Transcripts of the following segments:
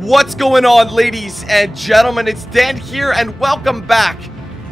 What's going on, ladies and gentlemen? It's Dan here, and welcome back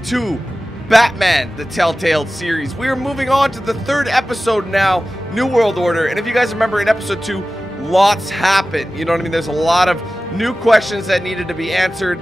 to Batman, the Telltale series. We are moving on to the third episode now, New World Order. And if you guys remember in episode two, lots happened. You know what I mean? There's a lot of new questions that needed to be answered.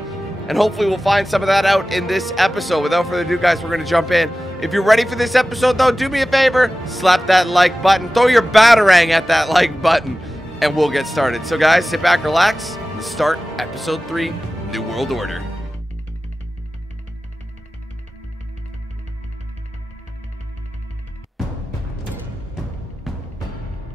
And hopefully we'll find some of that out in this episode. Without further ado, guys, we're going to jump in. If you're ready for this episode, though, do me a favor. Slap that like button. Throw your batarang at that like button. And we'll get started. So, guys, sit back, relax, and start episode 3, New World Order.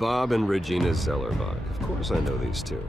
Bob and Regina Zellerbach. Of course I know these two.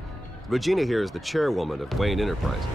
Regina here is the chairwoman of Wayne Enterprises.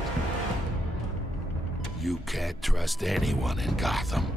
You can't trust anyone in Gotham.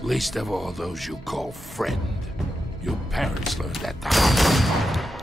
Least of all those you call friend. Your parents learned that the hard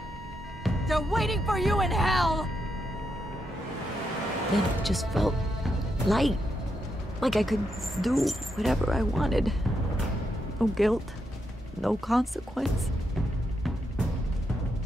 They're waiting for you in hell! Then it just felt light. Like I could do whatever I wanted. No guilt, no consequence.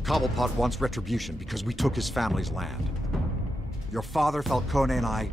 Cobblepot wants retribution because we took his family's land. Your father, Falcone, and I,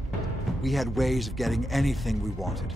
we had ways of getting anything we wanted.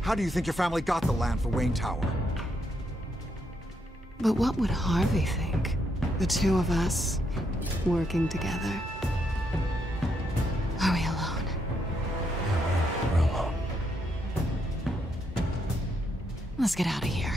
How do you think your family got the land for Wayne Tower? But what would Harvey think? The two of us working together. Are we alone? Yeah, We're alone. Let's get out of here.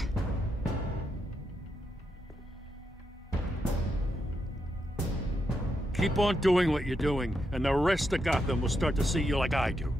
Keep on doing what you're doing, and the rest of Gotham will start to see you like I do.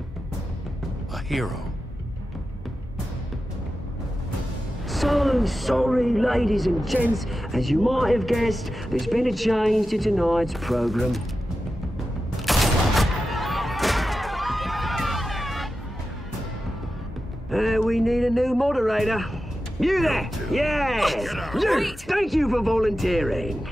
A hero. So sorry, ladies and gents. As you might have guessed, there's been a change to tonight's program. Uh, we need a new moderator. You there? Yes. You. Thank you for volunteering.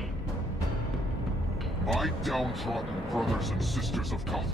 My downtrodden brothers and sisters of Gotham,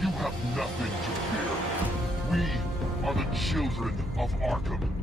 you have nothing to fear. We are the children of Arkham.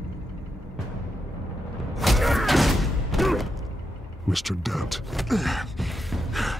Mr. Dent.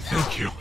Thank you.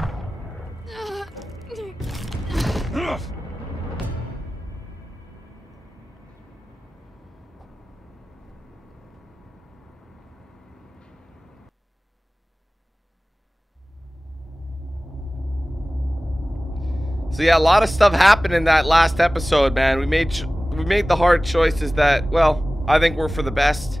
So yeah, a lot of stuff happened in that last episode, man. We made we made the hard choices that, well, I think were for the best.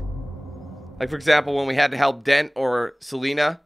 Like for example, when we had to help Dent or Selina,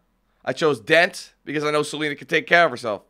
I chose Dent because I know Selina could take care of herself.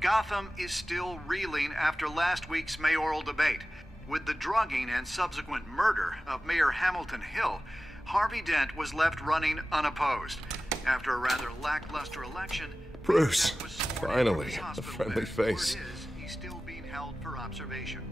Gotham is still reeling after last week's mayoral debate. With the drugging and subsequent murder of Mayor Hamilton Hill, Harvey Dent was left running unopposed. After a rather lackluster election, Bruce, Dent was sworn in finally, a friendly bed. Face. is, he's still being held for observation.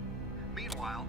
Meanwhile,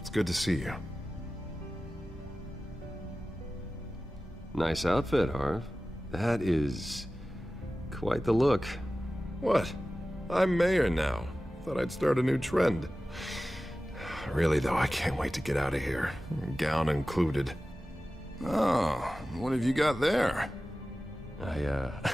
It's good to see you. Nice outfit, Harv. That is quite the look. What? I'm mayor now. Thought I'd start a new trend. Really, though, I can't wait to get out of here. Gown included. Oh, what have you got there? I, uh.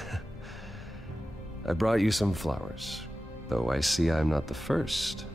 I brought you some flowers. Though I see I'm not the first.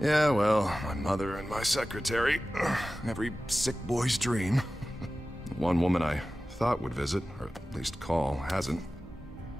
Yeah, well, my mother and my secretary. Every sick boy's dream. One woman I thought would visit, or at least call, hasn't.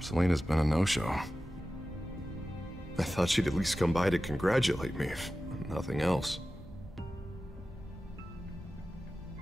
Selina's been a no-show. I thought she'd at least come by to congratulate me, if nothing else.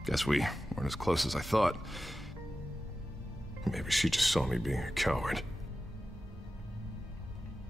Guess we weren't as close as I thought. Maybe she just saw me being a coward.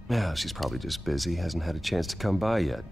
Yeah, she's probably just busy, hasn't had a chance to come by yet.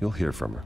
You'll hear from her.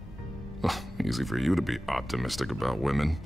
Easy for you to be optimistic about women.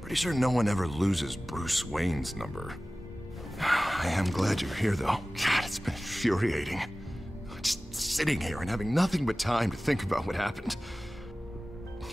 Pretty sure no one ever loses Bruce Wayne's number. I am glad you're here, though. God, it's been infuriating. Just sitting here and having nothing but time to think about what happened.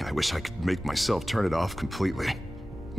I wish I could make myself turn it off completely.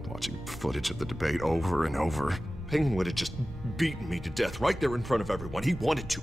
Watching footage of the debate over and over. Penguin would have just beaten me to death right there in front of everyone. He wanted to.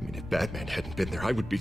I mean, if Batman hadn't been there, I would be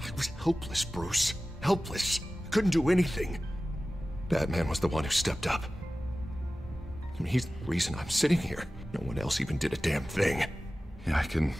I was helpless, Bruce. Helpless. Couldn't do anything. Batman was the one who stepped up. I mean, he's the reason I'm sitting here. No one else even did a damn thing. Yeah, I can.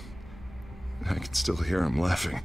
I can still hear him laughing.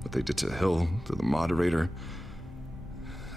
What they did to Hill, to the moderator.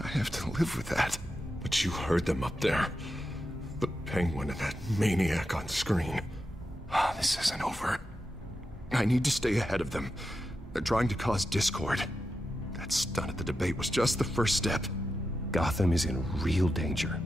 I have to live with that. But you heard them up there. The penguin and that maniac on screen. Oh, this isn't over. I need to stay ahead of them. They're trying to cause discord. That stunt at the debate was just the first step. Gotham is in real danger.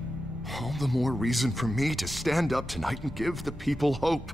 All the more reason for me to stand up tonight and give the people hope.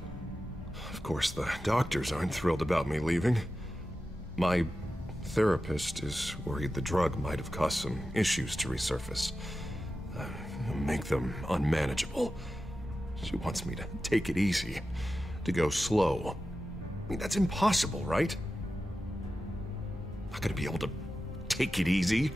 Of course, the doctors aren't thrilled about me leaving. My therapist is worried the drug might have caused some issues to resurface. Make them unmanageable. She wants me to take it easy, to go slow. I mean, that's impossible, right? Not gonna be able to take it easy.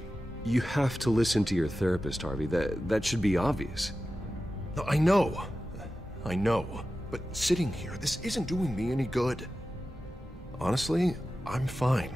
You have to listen to your therapist, Harvey. That, that should be obvious. No, I know. I know. But sitting here, this isn't doing me any good. Honestly, I'm fine.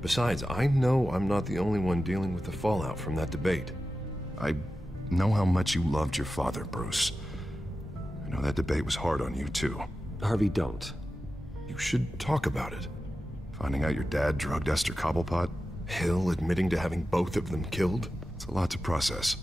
Besides, I know I'm not the only one dealing with the fallout from that debate. I know how much you loved your father, Bruce. I know that debate was hard on you, too. Harvey, don't. You should talk about it. Finding out your dad drugged Esther Cobblepot? Hill admitting to having both of them killed? It's a lot to process.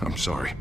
I'm sorry.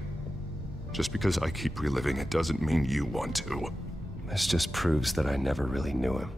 Just because I keep reliving it doesn't mean you want to. This just proves that I never really knew him.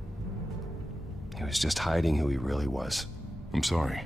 He was just hiding who he really was. I'm sorry.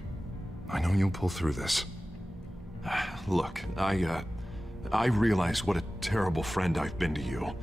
I know you'll pull through this. Look, I, uh, I realize what a terrible friend I've been to you.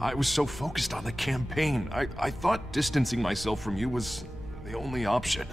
I was so focused on the campaign. I, I thought distancing myself from you was the only option.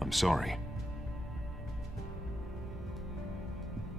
I'm sorry.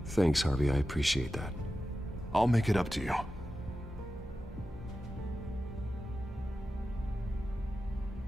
Thanks, Harvey. I appreciate that. I'll make it up to you.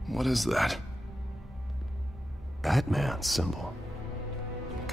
What is that? Batman symbol.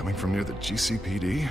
Coming from near the GCPD?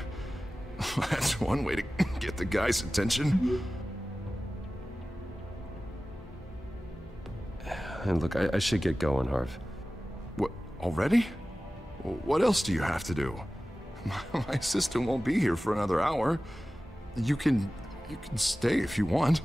That's one way to get the guy's attention. And look, I, I should get going, Harv. What, already? What else do you have to do? My, my assistant won't be here for another hour. You can, you can stay if you want.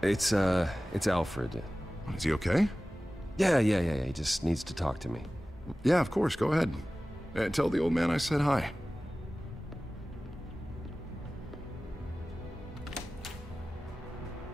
It's, uh, it's Alfred. Is he okay? Yeah, yeah, yeah, yeah. He just needs to talk to me. Yeah, of course. Go ahead. Uh, tell the old man I said hi.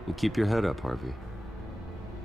You keep your head up, Harvey.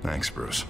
Thanks, Bruce.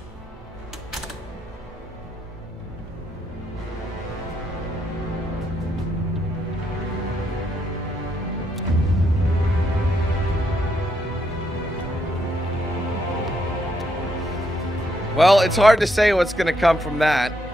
Well, it's hard to say what's going to come from that.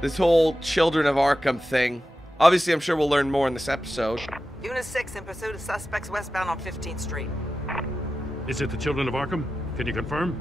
This whole Children of Arkham thing. Obviously, I'm sure we'll learn more in this episode. Unit 6 in pursuit of suspects westbound on 15th Street. Is it the Children of Arkham? Can you confirm?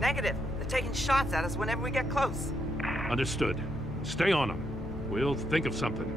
Negative. They're taking shots at us whenever we get close. Understood. Stay on them. We'll think of something.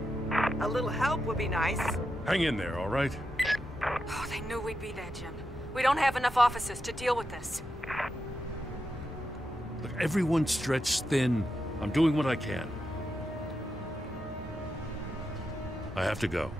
A little help would be nice. Hang in there, all right? Oh, they knew we'd be there, Jim. We don't have enough officers to deal with this. Look, everyone's stretched thin. I'm doing what I can. I have to go.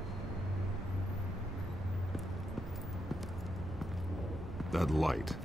That light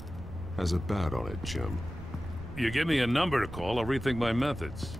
has a bat on it, Jim. You give me a number to call, I'll rethink my methods.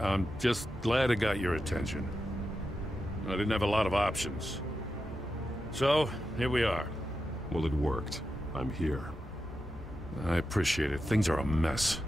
I'm just glad I got your attention. I didn't have a lot of options. So, here we are. Well, it worked. I'm here. I appreciate it. Things are a mess.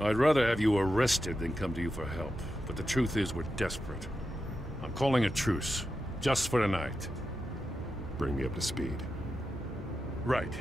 I'd rather have you arrested than come to you for help. But the truth is, we're desperate. I'm calling a truce. Just for tonight. Bring me up to speed. Right.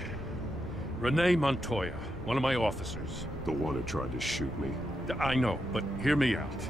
Renee Montoya, one of my officers. The one who tried to shoot me. I know, but hear me out.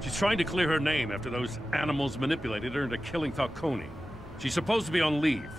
She's trying to clear her name after those animals manipulated her into killing Falcone. She's supposed to be on leave,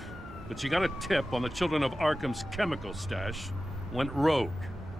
but she got a tip on the Children of Arkham's chemical stash, went rogue.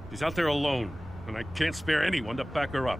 She's out there alone, and I can't spare anyone to back her up.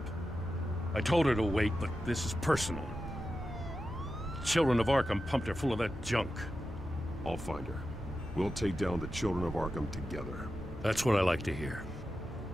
I told her to wait, but this is personal. Children of Arkham pumped her full of that junk. I'll find her. We'll take down the children of Arkham together. That's what I like to hear.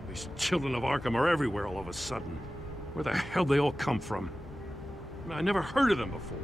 These children of Arkham are everywhere all of a sudden. Where the hell they all come from? I, mean, I never heard of them before.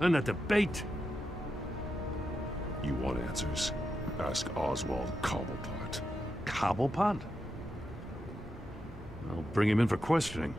Then that debate. You want answers? Ask Oswald Cobblepot. Cobblepot? I'll bring him in for questioning.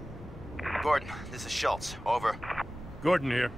Gordon, this is Schultz. Over. Gordon here.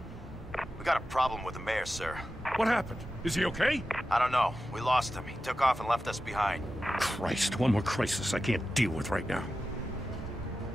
We got a problem with the mayor, sir. What happened? Is he okay? I don't know. We lost him. He took off and left us behind. Christ, one more crisis I can't deal with right now.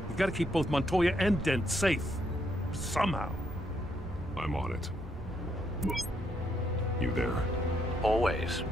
We've got to keep both Montoya and Dent safe. Somehow. I'm on it. You there? Always.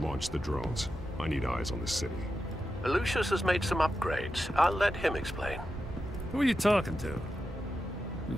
Launch the drones. I need eyes on the city. Lucius has made some upgrades. I'll let him explain. Who are you talking to?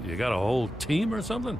You got a whole team or something?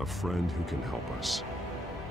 A friend who can help us.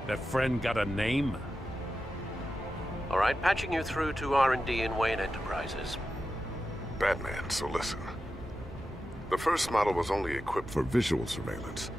That friend got a name? All right, patching you through to R&D in Wayne Enterprises. Batman, so listen. The first model was only equipped for visual surveillance,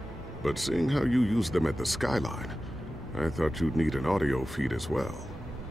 but seeing how you use them at the Skyline, I thought you'd need an audio feed as well.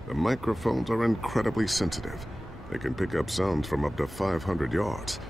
The microphones are incredibly sensitive. They can pick up sounds from up to 500 yards.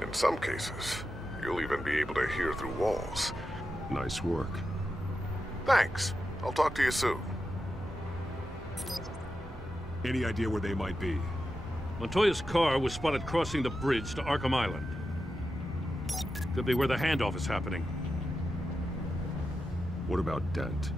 In some cases, you'll even be able to hear through walls. Nice work. Thanks. I'll talk to you soon. Any idea where they might be? Montoya's car was spotted crossing the bridge to Arkham Island. Could be where the handoff is happening. What about Dent?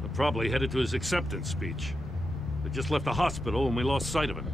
They're probably headed to his acceptance speech. They just left the hospital and we lost sight of him.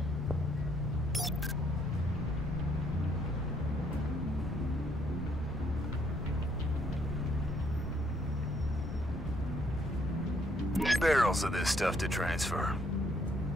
Barrels of this stuff to transfer.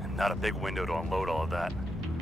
And not a big window to unload all of that.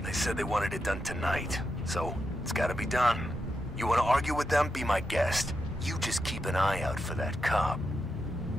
They said they wanted it done tonight, so it's gotta be done. You wanna argue with them? Be my guest. You just keep an eye out for that cop.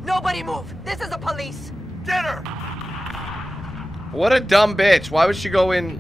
Nobody move! This is the police! Get her! What a dumb bitch. Why would she go in?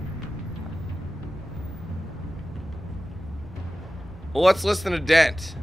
Well, let's listen to Dent.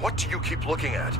What do you keep looking at?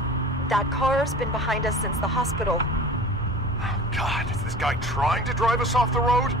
That car's been behind us since the hospital. Oh, God, is this guy trying to drive us off the road?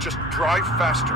Just drive faster.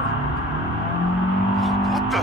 What the?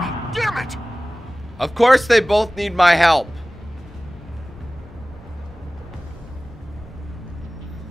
Oh, damn it! Of course they both need my help.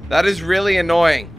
That is really annoying.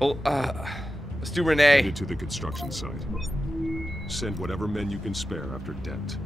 Oh, uh, let's do Renee. Headed to the construction site. Send whatever men you can spare after Dent.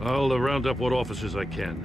I'll uh, round up what officers I can.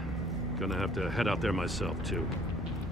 Gonna have to head out there myself, too.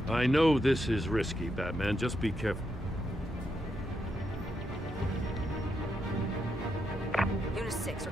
I know this is risky, Batman. Just be careful.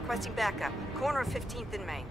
Requesting backup. Corner of 15th and Main.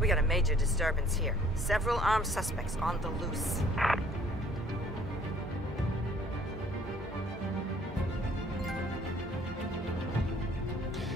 We got a major disturbance here. Several armed suspects on the loose.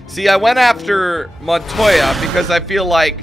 See, I went after Montoya because I feel like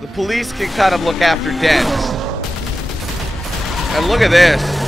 the police can kind of look after Dent. And look at this.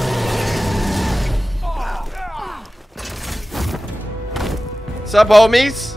What's up, homies?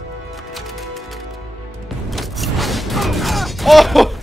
Oh!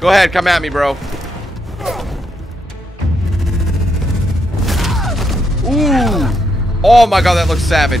Go ahead, come at me, bro. Ooh. Oh my god, that looks savage.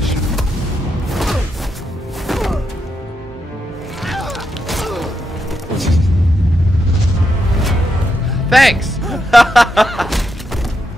Thanks.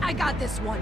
I got this one.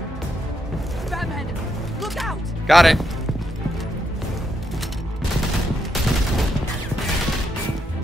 Batman, look out! Got it.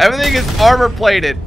Everything is armor plated.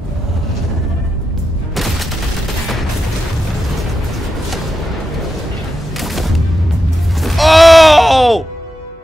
Oh!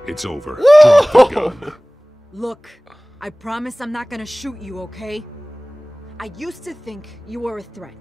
It's over. Drop the gun. Look, I promise I'm not gonna shoot you, okay? I used to think you were a threat,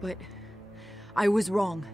but I was wrong.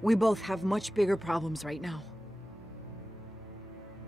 We both have much bigger problems right now.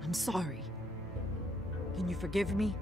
I'm sorry. Can you forgive me?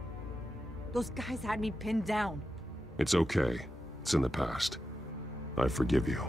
Those guys had me pinned down. It's okay. It's in the past. I forgive you.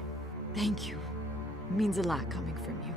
Thank you. It means a lot coming from you.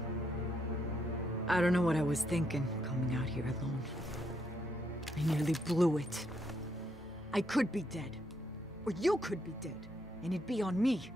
I don't know what I was thinking, coming out here alone. I nearly blew it. I could be dead. Or you could be dead. And it'd be on me.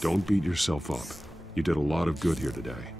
Don't beat yourself up. You did a lot of good here today.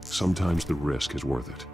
Sometimes the risk is worth it.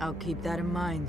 I'll keep that in mind.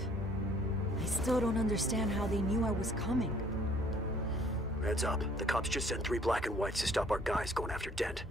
I still don't understand how they knew I was coming. Heads up. The cops just sent three black and whites to stop our guys going after Dent.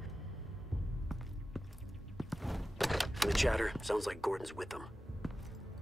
From the chatter, sounds like Gordon's with them.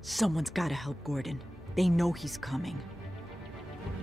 Someone's gotta help Gordon. They know he's coming.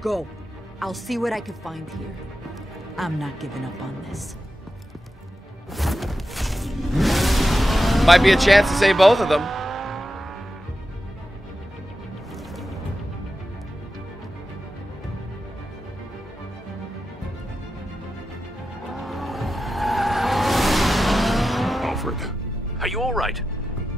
Go. I'll see what I can find here. I'm not giving up on this. Might be a chance to save both of them.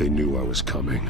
They knew I was coming.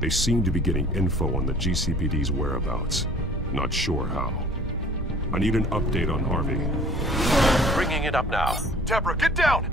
They seem to be getting info on the GCPD's whereabouts. Not sure how. I need an update on Harvey. Bringing it up now. Deborah, get down!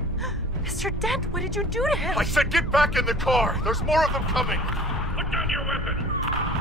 Mr. Dent, what did you do to him? I said get back in the car! There's more of them coming! Put down your weapon!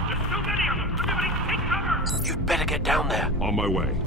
There's too many of them! Everybody take cover! You'd better get down there. On my way.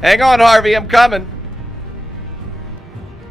Hang on, Harvey, I'm coming.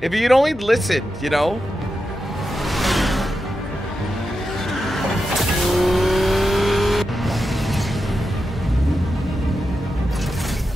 If you'd only listened, you know?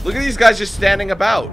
Look at these guys just standing about.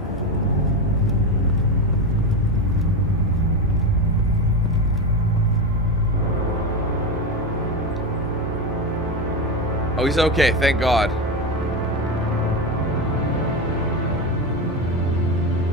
Oh, he's okay, thank God.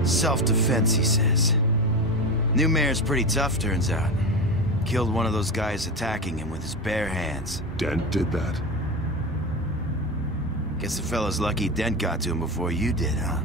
Self-defense, he says. New mayor's pretty tough, turns out. Killed one of those guys attacking him with his bare hands. Dent did that? Guess the fella's lucky Dent got to him before you did, huh?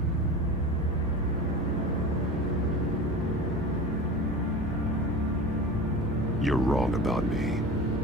You're wrong about me.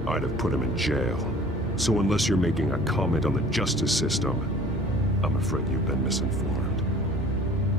I'd have put him in jail. So unless you're making a comment on the justice system, I'm afraid you've been misinformed.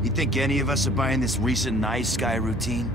You think any of us are buying this recent nice guy routine?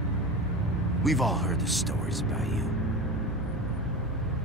We've all heard the stories about you.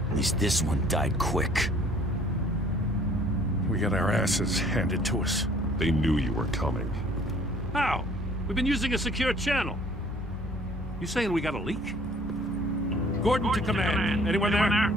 At least this one died quick. We got our asses handed to us. They knew you were coming. How? We've been using a secure channel. You saying we got a leak? Gordon, to command. Anyone, there?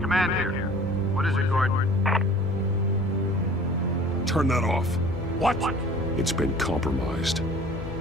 Command here. What is it, Gordon? Turn that off. What? What? It's been compromised.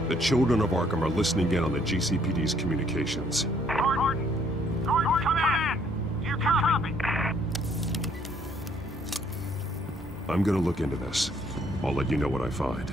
The children of Arkham are listening in on the GCPD's communications. Gordon! Gordon! You copy? I'm gonna look into this. I'll let you know what I find.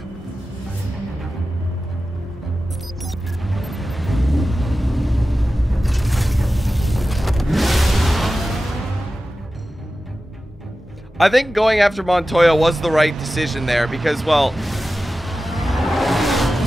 I think going after Montoya was the right decision there because, well,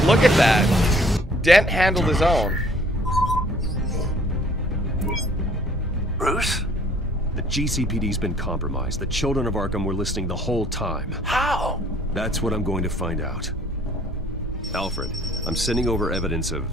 look at that. Dent handled his own. Bruce? The GCPD's been compromised. The children of Arkham were listening the whole time. How? That's what I'm going to find out. Alfred, I'm sending over evidence of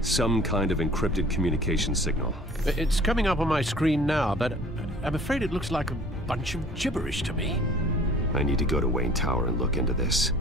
some kind of encrypted communication signal. It's coming up on my screen now, but I'm afraid it looks like a bunch of gibberish to me. I need to go to Wayne Tower and look into this.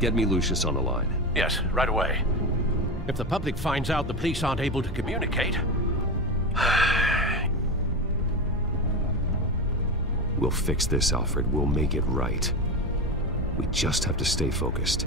Get me Lucius on the line. Yes, right away. If the public finds out the police aren't able to communicate... We'll fix this, Alfred. We'll make it right. We just have to stay focused.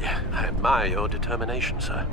Yeah, I admire your determination, sir.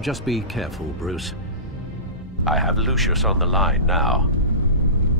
Just be careful, Bruce. I have Lucius on the line now.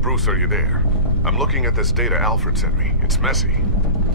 Bruce, are you there? I'm looking at this data Alfred sent me. It's messy.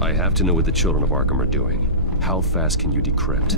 I have to know what the children of Arkham are doing. How fast can you decrypt?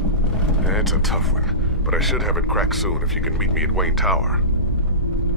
It's a tough one, but I should have it cracked soon if you can meet me at Wayne Tower.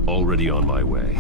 Already on my way.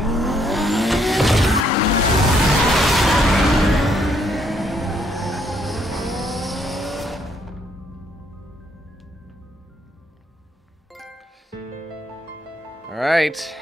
All right.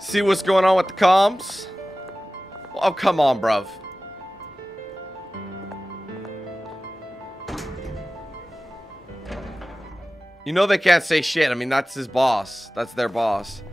See what's going on with the comms. Oh, come on, bruv. You know they can't say shit. I mean, that's his boss. That's their boss.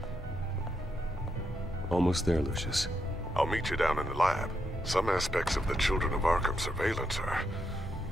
Almost there, Lucius. I'll meet you down in the lab. Some aspects of the Children of Arkham surveillance are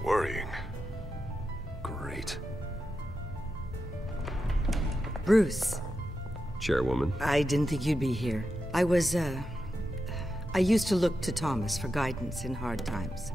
worrying. Great. Bruce, Chairwoman. I didn't think you'd be here. I was, uh. I used to look to Thomas for guidance in hard times.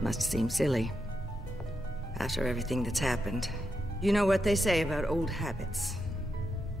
Must seem silly. After everything that's happened. You know what they say about old habits.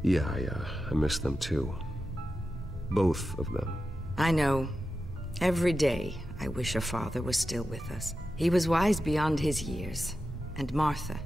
Yeah, I, uh, I miss them too. Both of them. I know. Every day, I wish your father was still with us. He was wise beyond his years. And Martha,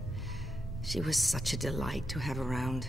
she was such a delight to have around.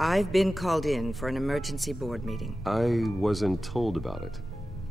I've been called in for an emergency board meeting. I wasn't told about it.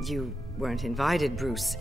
You weren't invited, Bruce.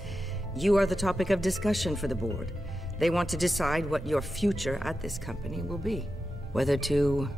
You are the topic of discussion for the board. They want to decide what your future at this company will be. Whether to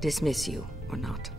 dismiss you or not.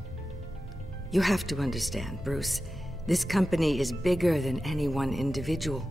You have to understand, Bruce. This company is bigger than any one individual.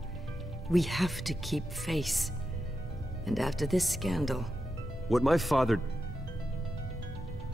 We have to keep face. And after this scandal... What my father...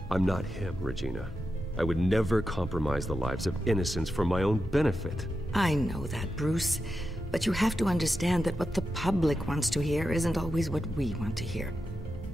I'm not him, Regina. I would never compromise the lives of innocents for my own benefit. I know that, Bruce. But you have to understand that what the public wants to hear isn't always what we want to hear.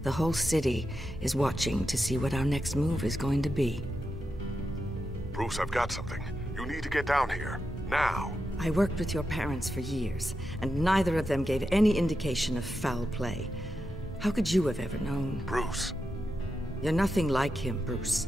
The whole city is watching to see what our next move is going to be. Bruce, I've got something. You need to get down here. Now. I worked with your parents for years, and neither of them gave any indication of foul play. How could you have ever known? Bruce. You're nothing like him, Bruce.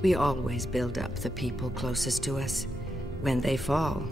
We always build up the people closest to us. When they fall,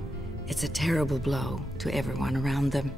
it's a terrible blow to everyone around them.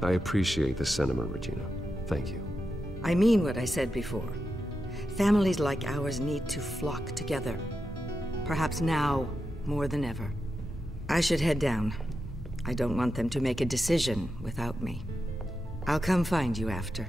I appreciate the sentiment, Regina. Thank you. I mean what I said before. Families like ours need to flock together. Perhaps now more than ever. I should head down. I don't want them to make a decision without me. I'll come find you after.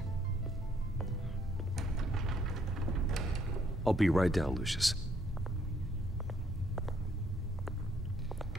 I'll be right down, Lucius.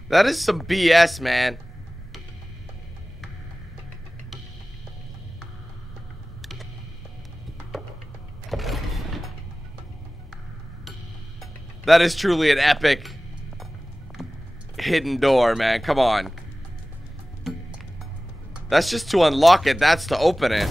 That is some BS, man. That is truly an epic hidden door, man. Come on. That's just to unlock it. That's to open it.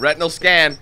Retinal scan.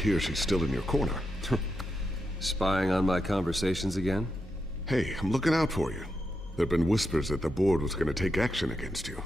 Hear she's still in your corner. Spying on my conversations again? Hey, I'm looking out for you. There've been whispers that the board was gonna take action against you.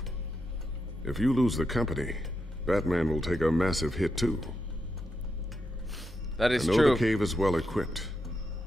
If you lose the company, Batman will take a massive hit too. That is true. I know true. the cave is well equipped,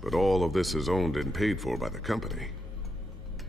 but all of this is owned and paid for by the company.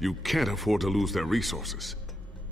You can't afford to lose their resources.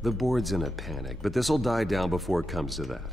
The board's in a panic, but this'll die down before it comes to that.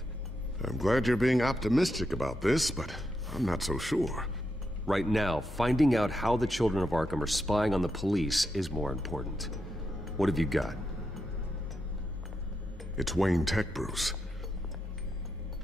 I'm glad you're being optimistic about this, but I'm not so sure. Right now, finding out how the Children of Arkham are spying on the police is more important. What have you got? It's Wayne Tech, Bruce.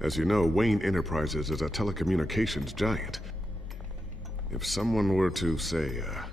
As you know, Wayne Enterprises is a telecommunications giant. If someone were to, say, uh,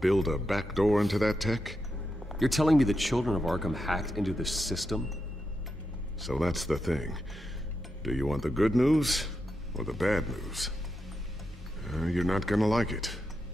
build a backdoor into that tech... You're telling me the Children of Arkham hacked into the system? So that's the thing. Do you want the good news or the bad news? Uh, you're not gonna like it.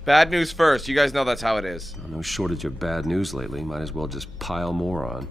Bad news first. You guys know that's how it is. No shortage of bad news lately. Might as well just pile more on.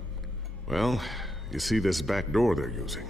Well, you see this back door they're using?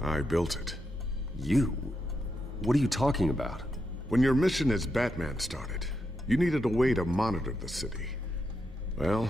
I built it. You? What are you talking about? When your mission as Batman started, you needed a way to monitor the city. Well,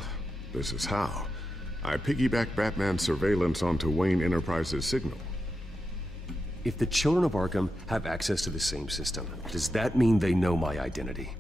this is how. I piggybacked Batman's surveillance onto Wayne Enterprises' signal. If the children of Arkham have access to the same system, does that mean they know my identity?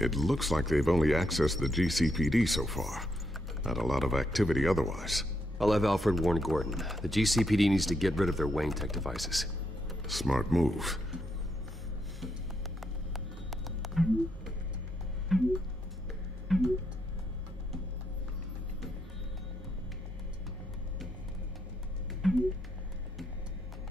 It looks like they've only accessed the GCPD so far. Not a lot of activity otherwise. I'll have Alfred warn Gordon. The GCPD needs to get rid of their Wayne Tech devices. Smart move.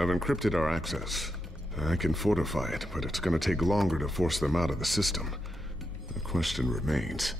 I've encrypted our access. I can fortify it, but it's gonna take longer to force them out of the system. The question remains,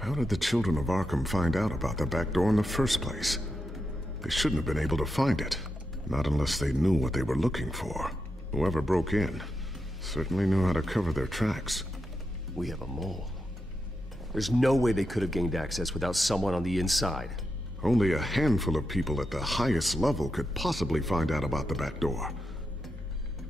how did the children of Arkham find out about the back door in the first place? They shouldn't have been able to find it. Not unless they knew what they were looking for. Whoever broke in certainly knew how to cover their tracks. We have a mole. There's no way they could have gained access without someone on the inside. Only a handful of people at the highest level could possibly find out about the back door.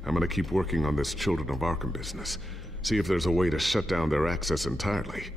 I'm gonna keep working on this Children of Arkham business. See if there's a way to shut down their access entirely.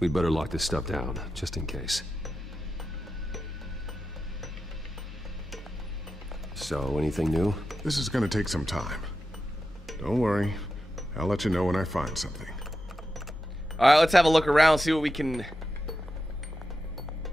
We'd better lock this stuff down, just in case. So, anything new? This is gonna take some time. Don't worry. I'll let you know when I find something. Alright, let's have a look around, see what we can...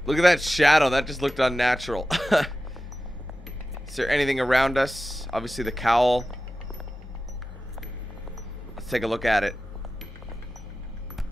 Look at that shadow, that just looked unnatural. Is there anything around us? Obviously the cowl. Let's take a look at it.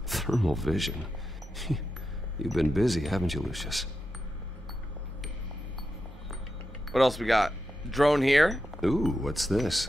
Thermal vision. You've been busy, haven't you, Lucius? What else we got? Drone here. Ooh, what's this?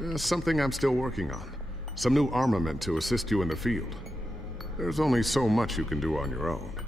Uh, something I'm still working on. Some new armament to assist you in the field. There's only so much you can do on your own.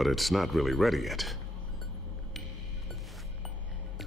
But it's not really ready yet.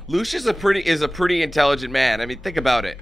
Lucius a pretty is a pretty intelligent man. I mean, think about it.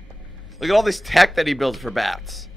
Look at all this tech that he built for bats.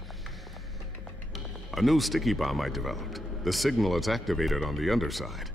A new sticky bomb I developed. The signal is activated on the underside.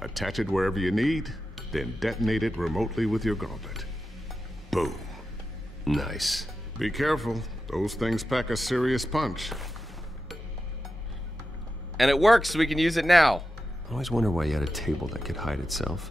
Attach it wherever you need, then detonate it remotely with your gauntlet. Boom. Nice. Be careful. Those things pack a serious punch. And it works, so we can use it now. I always wonder why you had a table that could hide itself.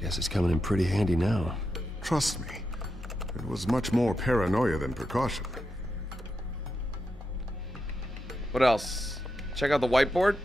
Guess it's coming in pretty handy now. Trust me. It was much more paranoia than precaution. What else? Check out the whiteboard.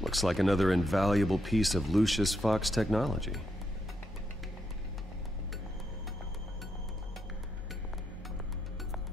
Looks like another invaluable piece of Lucius Fox technology.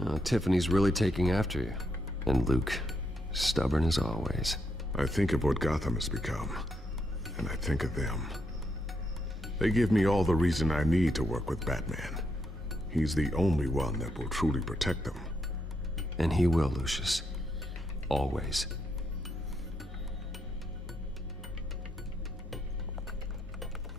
Uh, Tiffany's really taking after you. And Luke, stubborn as always. I think of what Gotham has become, and I think of them. They give me all the reason I need to work with Batman. He's the only one that will truly protect them. And he will, Lucius. Always.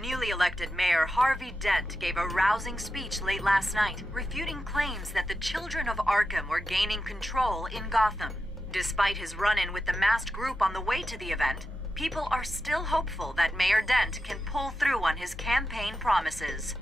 Newly elected Mayor Harvey Dent gave a rousing speech late last night, refuting claims that the children of Arkham were gaining control in Gotham. Despite his run-in with the masked group on the way to the event, people are still hopeful that Mayor Dent can pull through on his campaign promises.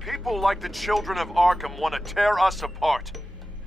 People like the children of Arkham want to tear us apart.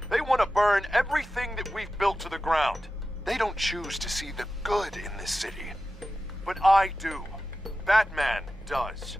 They want to burn everything that we've built to the ground. They don't choose to see the good in this city. But I do. Batman does.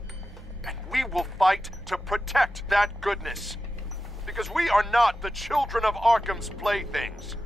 And we will fight to protect that goodness. Because we are not the children of Arkham's playthings.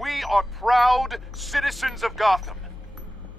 We are proud citizens of Gotham.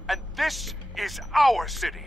And this is our city.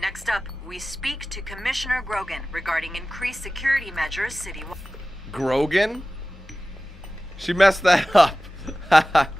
Next up, we speak to Commissioner Grogan regarding increased security measures citywide. Grogan? She messed that up.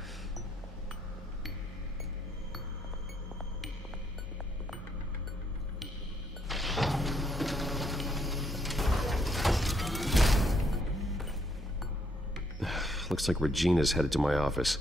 Looks like Regina's headed to my office.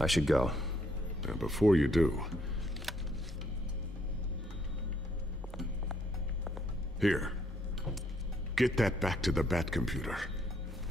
I should go. And before you do... Here. Get that back to the Bat computer.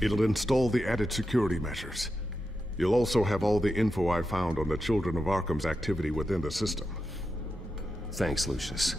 It'll install the added security measures. You'll also have all the info I found on the Children of Arkham's activity within the system. Thanks, Lucius.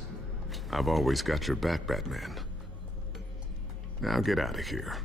I've always got your back, Batman. Now get out of here.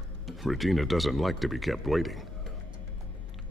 Regina doesn't like to be kept waiting.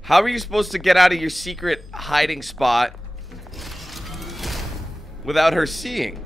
How are you supposed to get out of your secret hiding spot without her seeing?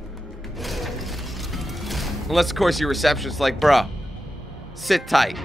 Unless, of course, your receptionist's like, bruh, sit tight.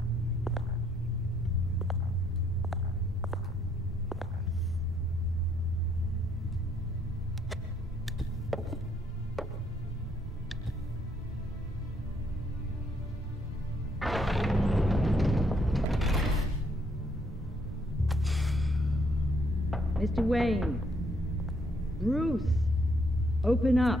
Up.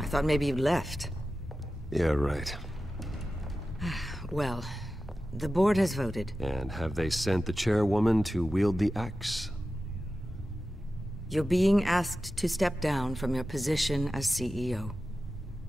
I thought maybe you'd left. Yeah, right. Well, the board has voted. And have they sent the chairwoman to wield the axe? You're being asked to step down from your position as CEO.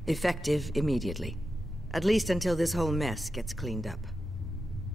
Effective immediately. At least until this whole mess gets cleaned up.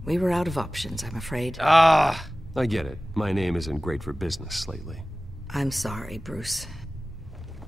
We were out of options, I'm afraid. Ah! I get it. My name isn't great for business lately. I'm sorry, Bruce.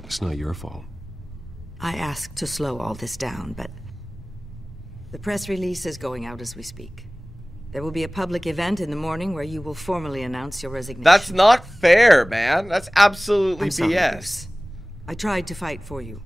It's not your fault. I asked to slow all this down, but... The press release is going out as we speak. There will be a public event in the morning where you will formally announce your resignation. That's not fair, man. That's absolutely I'm sorry, BS. Bruce. I tried to fight for you.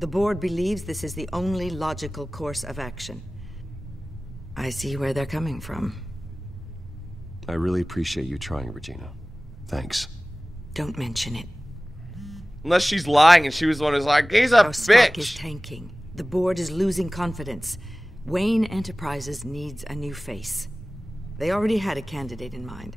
The board believes this is the only logical course of action. I see where they're coming from. I really appreciate you trying, Regina. Thanks. Don't mention it. Unless she's lying and she was the one who's like, he's a Our stock is tanking. The board is losing confidence. Wayne Enterprises needs a new face. They already had a candidate in mind.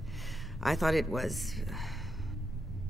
I thought it was...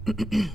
Uh,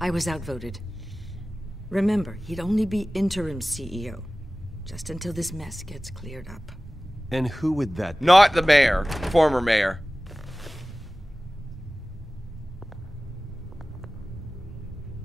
I was outvoted. Remember, he'd only be interim CEO. Just until this mess gets cleared up. And who would that be? Not the mayor. Former mayor.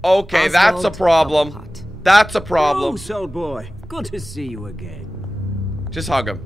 Okay, that's a Oswald problem. That's a problem. Bruce, old boy. Good to see you again. Just hug him.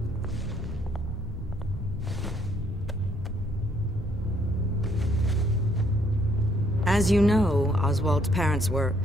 As you know, Oswald's parents were,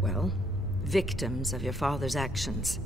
well, victims of your father's actions.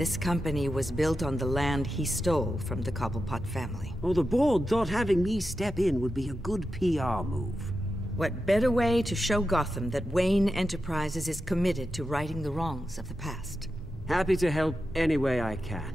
This company was built on the land he stole from the Cobblepot family. Well, the board thought having me step in would be a good PR move. What better way to show Gotham that Wayne Enterprises is committed to righting the wrongs of the past? Happy to help any way I can.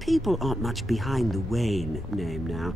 People aren't much behind the Wayne name now.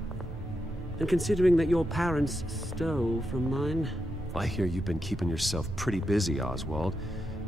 And considering that your parents stole from mine... I hear you've been keeping yourself pretty busy, Oswald.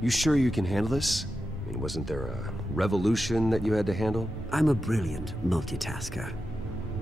You sure you can handle this? I mean, wasn't there a revolution that you had to handle? I'm a brilliant multitasker.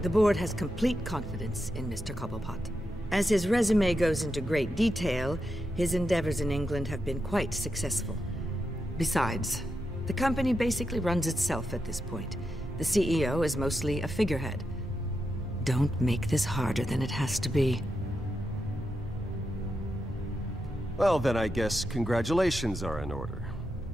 The board has complete confidence in Mr. Cobblepot. As his resume goes into great detail, his endeavors in England have been quite successful. Besides, the company basically runs itself at this point. The CEO is mostly a figurehead. Don't make this harder than it has to be. Well, then I guess congratulations are in order.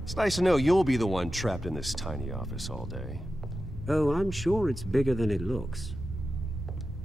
It's nice to know you'll be the one trapped in this tiny office all day. Oh, I'm sure it's bigger than it looks.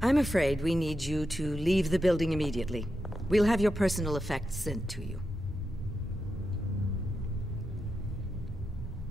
I'm afraid we need you to leave the building immediately. We'll have your personal effects sent to you.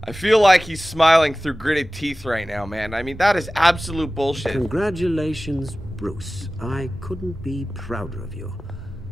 I feel like he's smiling through gritted teeth right now, man. I mean, that is absolute bullshit. Congratulations, Bruce. I couldn't be prouder of you.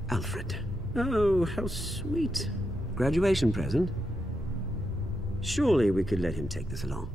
Alfred. Oh, how sweet. Graduation present? Surely we could let him take this along.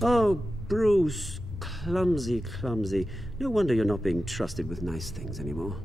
Oh, Bruce. Clumsy, clumsy. No wonder you're not being trusted with nice things anymore.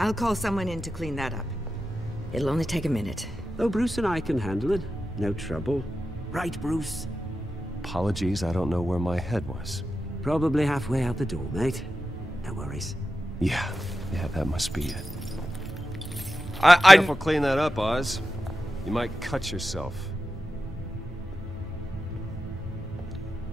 I'll call someone in to clean that up. It'll only take a minute. Oh, Bruce and I can handle it. No trouble. Right, Bruce? Apologies, I don't know where my head was. Probably halfway out the door, mate. No worries. Yeah, yeah, that must be it. I, I Careful clean that up, Oz. You might cut yourself.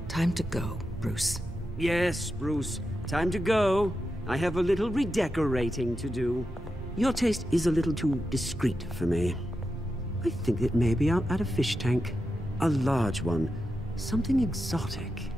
Time to go, Bruce. Yes, Bruce. Time to go. I have a little redecorating to do. Your taste is a little too discreet for me. I think that maybe I'll add a fish tank. A large one. Something exotic.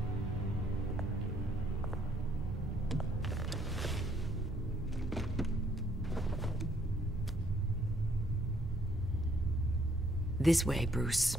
This way, Bruce.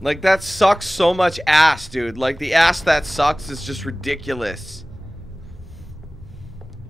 Like, that sucks so much ass, dude. Like, the ass that sucks is just ridiculous.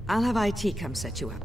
I'll have IT come set you up.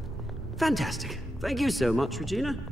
Fantastic. Thank you so much, Regina.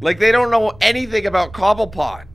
Like, they don't know anything about Cobblepot.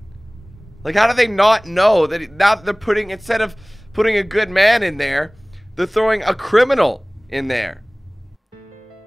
Like, how do they not know that now they're putting, instead of putting a good man in there, they're throwing a criminal in there?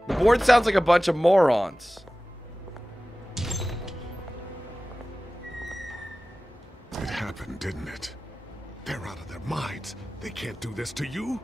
The board sounds like a bunch of morons. It happened, didn't it? They're out of their minds. They can't do this to you?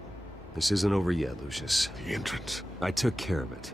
This isn't over yet, Lucius. The entrance. I took care of it.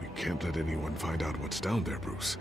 We can't let anyone find out what's down there, Bruce.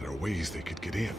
There are ways they could get in.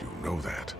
You know that.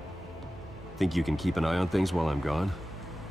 Think you can keep an eye on things while I'm gone?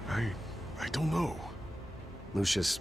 I... I don't know. Lucius,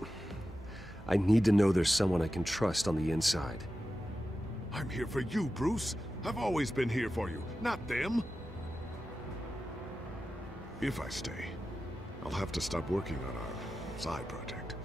I need to know there's someone I can trust on the inside. I'm here for you, Bruce. I've always been here for you, not them. If I stay, I'll have to stop working on our side project.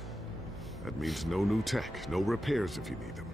That means no new tech, no repairs if you need them.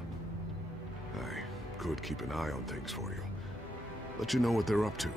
I could keep an eye on things for you. Let you know what they're up to.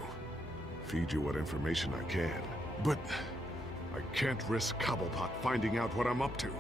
Feed you what information I can. But I can't risk Cobblepot finding out what I'm up to.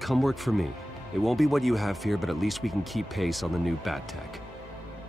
Come work for me. It won't be what you have here, but at least we can keep pace on the new bat tech.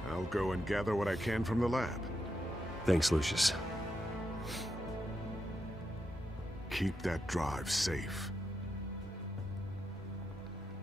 I'll go and gather what I can from the lab. Thanks, Lucius. Keep that drive safe.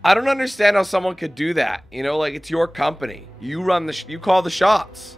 I don't understand how someone could do that. You know, like it's your company. You run the, you call the shots.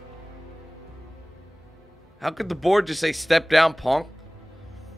How could the board just say step down, punk?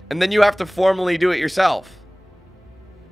And then you have to formally do it yourself.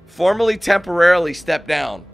Formally, temporarily step down.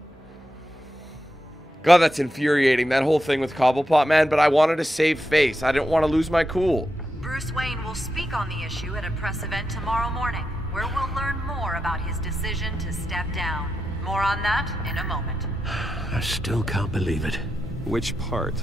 God, that's infuriating. That whole thing with Cobblepot, man. But I wanted to save face. I didn't want to lose my cool. Bruce Wayne will speak on the issue at a press event tomorrow morning, where we'll learn more about his decision to step down. More on that in a moment. I still can't believe it. Which part?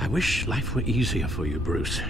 I wish life were easier for you, Bruce.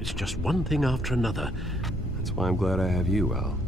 It's just one thing after another. That's why I'm glad I have you, Al.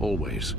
Always.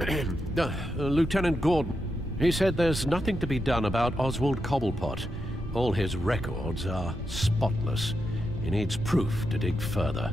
uh, Lieutenant Gordon. He said there's nothing to be done about Oswald Cobblepot. All his records are spotless. He needs proof to dig further.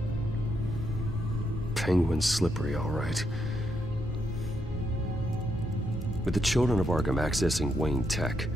Penguin's slippery, all right. With the children of Arkham accessing Wayne Tech,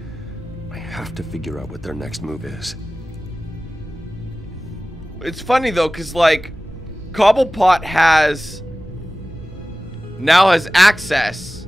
I have to figure out what their next move is. It's funny though, because like, Cobblepot has now has access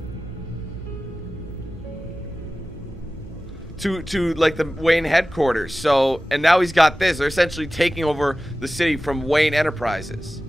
to to like the Wayne headquarters. So and now he's got this. They're essentially taking over the city from Wayne Enterprises.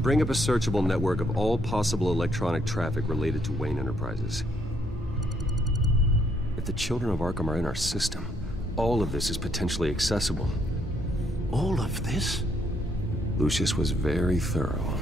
Bring up a searchable network of all possible electronic traffic related to Wayne Enterprises. If the children of Arkham are in our system, all of this is potentially accessible. All of this? Lucius was very thorough.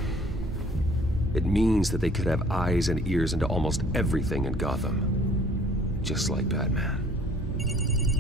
It means that they could have eyes and ears into almost everything in Gotham. Just like Batman.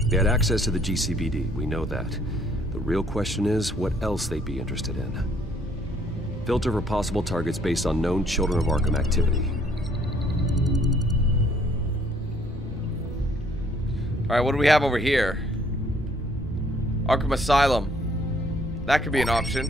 They had access to the GCPD, we know that. The real question is, what else they'd be interested in. Filter for possible targets based on known Children of Arkham activity. Alright, what do we have over here? Arkham Asylum. That could be an option.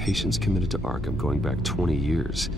Patients committed to Arkham going back 20 years.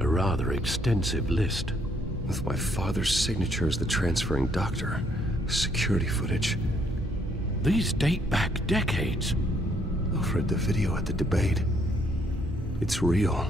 A rather extensive list. With my father's signature as the transferring doctor. Security footage. These date back decades. Alfred, the video at the debate. It's real.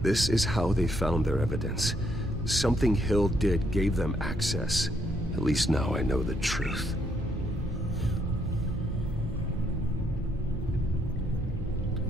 This is how they found their evidence. Something Hill did gave them access. At least now I know the truth.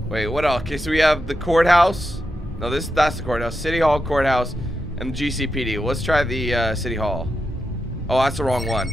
Wait, what else? Okay, so we have the courthouse. No, this that's the courthouse. City Hall courthouse and the GCPD. Let's try the uh, City Hall. Oh, that's the wrong one.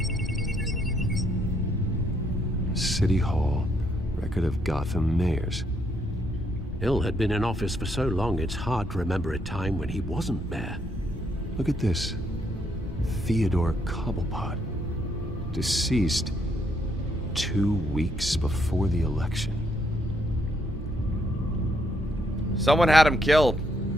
City Hall, record of Gotham mayors. Hill had been in office for so long, it's hard to remember a time when he wasn't mayor. Look at this. Theodore Cobblepot. Deceased two weeks before the election. Someone had him killed.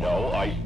No, I...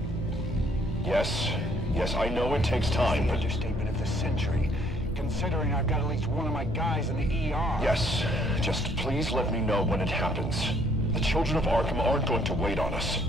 Yes, yes, I know it takes time. Understatement of the century. Considering I've got at least one of my guys in the ER. Yes, just please let me know when it happens. The children of Arkham aren't going to wait on us.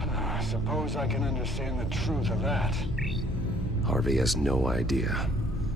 Ah, I suppose I can understand the truth of that. Harvey has no idea.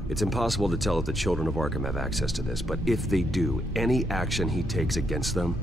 It's impossible to tell if the children of Arkham have access to this, but if they do, any action he takes against them,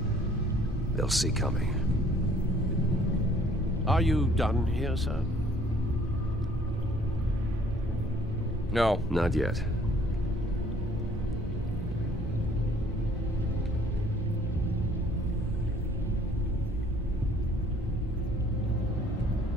they'll see coming. Are you done here, sir? No. Not yet.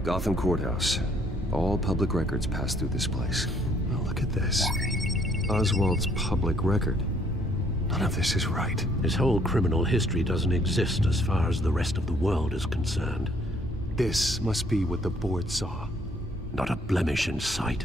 Gotham Courthouse. All public records pass through this place. Now look at this. Oswald's public record. None of this is right. His whole criminal history doesn't exist as far as the rest of the world is concerned. This must be what the board saw. Not a blemish in sight.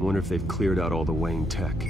Wonder if they've cleared out all the Wayne tech.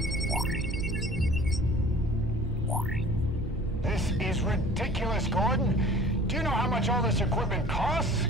Ridiculous, Gordon. Do you know how much all this equipment costs?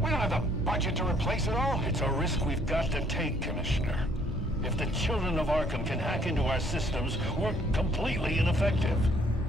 We don't have the budget to replace it all. It's a risk we've got to take, Commissioner. If the children of Arkham can hack into our systems, we're completely ineffective.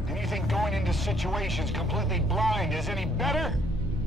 And you think going into situations completely blind is any better?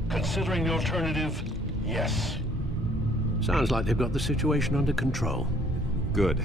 Considering the alternative, yes. Sounds like they've got the situation under control. Good.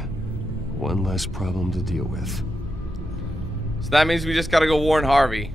One less problem to deal with. So that means we just gotta go warn Harvey.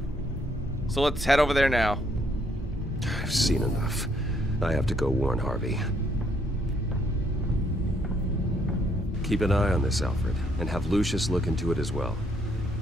So let's head over there now. I've seen enough. I have to go warn Harvey. Keep an eye on this, Alfred, and have Lucius look into it as well.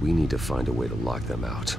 We need to find a way to lock them out.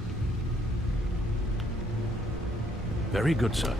Very good, sir.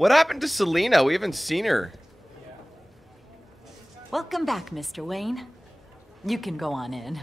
What happened to Selina? We haven't seen her. Welcome back, Mr. Wayne. You can go on in.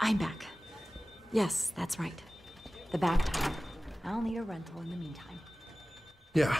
I'm back. Yes, that's right. The back time. I'll need a rental in the meantime. Yeah,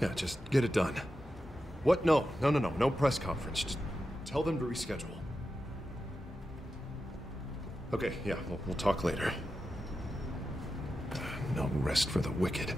yeah, just get it done. What? No, no, no, no, no press conference. Just tell them to reschedule. Okay, yeah, we'll, we'll talk later. No rest for the wicked.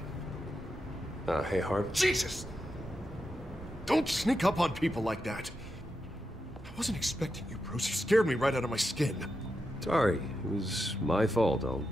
Uh, hey, Harv. Jesus! Don't sneak up on people like that. I wasn't expecting you, Bruce. You scared me right out of my skin. Sorry, it was my fault. I'll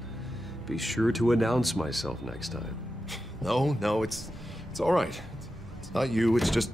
be sure to announce myself next time. No, no, it's it's all right. It's, it's not you. It's just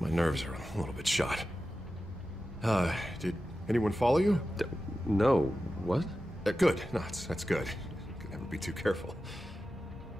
my nerves are a little bit shot. Uh, did anyone follow you? D no. What? Uh, good. No, that's, that's good. You can never be too careful.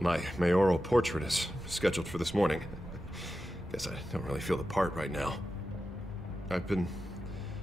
My mayoral portrait is scheduled for this morning. Guess I don't really feel the part right now. I've been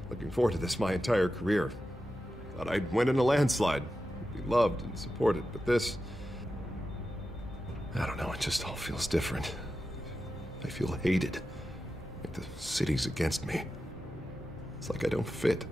looking forward to this my entire career. Thought I'd win in a landslide, be loved and supported, but this. I don't know, it just all feels different. I feel hated. Like the city's against me. It's like I don't fit.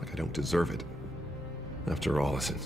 Like I don't deserve it. After all, is it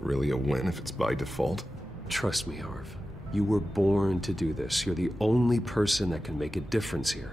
really a win if it's by default? Trust me, Harv. You were born to do this. You're the only person that can make a difference here.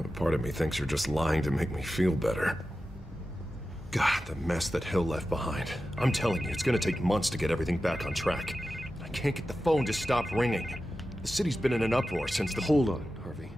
A part of me thinks you're just lying to make me feel better. God, the mess that Hill left behind. I'm telling you, it's gonna take months to get everything back on track. I can't get the phone to stop ringing. The city's been in an uproar since the- Hold on, Harvey.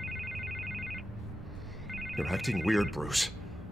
You're acting weird, Bruce.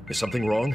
Is something wrong?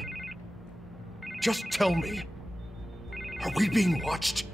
Just tell me. Are we being watched?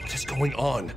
What is going on?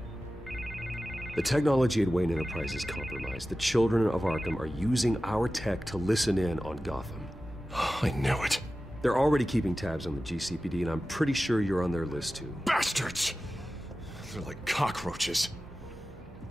The technology at Wayne Enterprise is compromised. The children of Arkham are using our tech to listen in on Gotham. I knew it. They're already keeping tabs on the GCPD, and I'm pretty sure you're on their list too. Bastards! They're like cockroaches.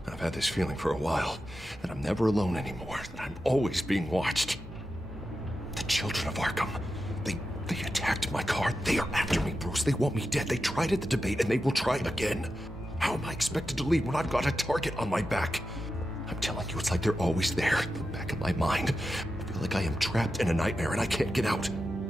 I've had this feeling for a while that I'm never alone anymore, that I'm always being watched. The children of Arkham. They attacked my car. They are after me, Bruce. They want me dead. They tried at the debate and they will try again. How am I expected to leave when I've got a target on my back? I'm telling you, it's like they're always there, in the back of my mind. I feel like I am trapped in a nightmare and I can't get out.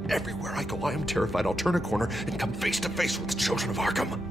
Everywhere I go, I am terrified I'll turn a corner and come face to face with the children of Arkham.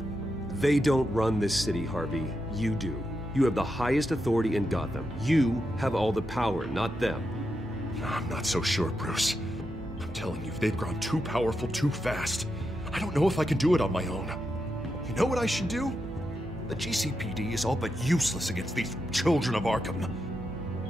They don't run this city, Harvey. You do. You have the highest authority in Gotham. You have all the power, not them. I'm not so sure, Bruce. I'm telling you, they've grown too powerful too fast. I don't know if I can do it on my own. You know what I should do? The GCPD is all but useless against these children of Arkham.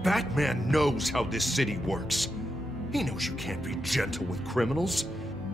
Batman knows how this city works. He knows you can't be gentle with criminals.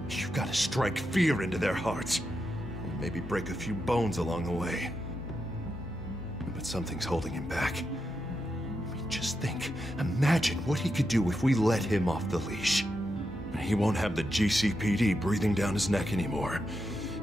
You've got to strike fear into their hearts. And maybe break a few bones along the way. But something's holding him back. I mean, just think. Imagine what he could do if we let him off the leash. He won't have the GCPD breathing down his neck anymore.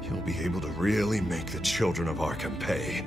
He'll be able to really make the children of Arkham pay.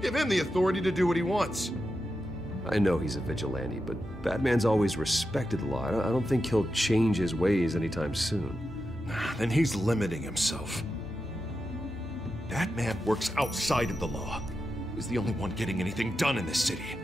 Give him the authority to do what he wants. I know he's a vigilante, but Batman's always respected the law. I don't think he'll change his ways anytime soon. Then he's limiting himself. Batman works outside of the law. He's the only one getting anything done in this city.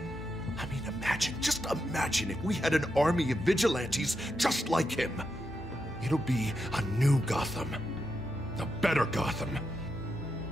I mean, imagine, just imagine if we had an army of vigilantes just like him. It'll be a new Gotham. A better Gotham.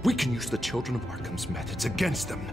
We can use the children of Arkham's methods against them.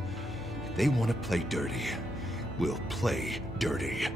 If they want to play dirty, we'll play dirty.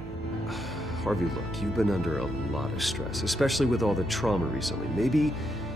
Harvey, look, you've been under a lot of stress, especially with all the trauma recently. Maybe,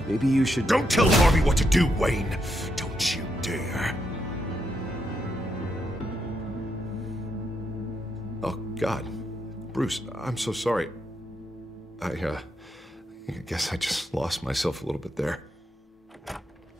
maybe you should... Don't tell Harvey what to do, Wayne! Don't you dare! God. Bruce, I'm so sorry. I, uh... I guess I just lost myself a little bit there.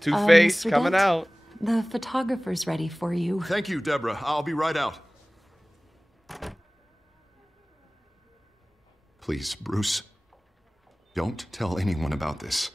Two Uh, Face Mr. coming Dent? out. The photographer's ready for you. Thank you, Deborah. I'll be right out. Please, Bruce. Don't tell anyone about this.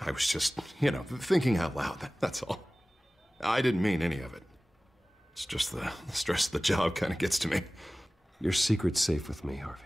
I was just, you know, thinking out loud. That's all. I didn't mean any of it. It's just the, the stress of the job kind of gets to me. Your secret's safe with me, Harvey.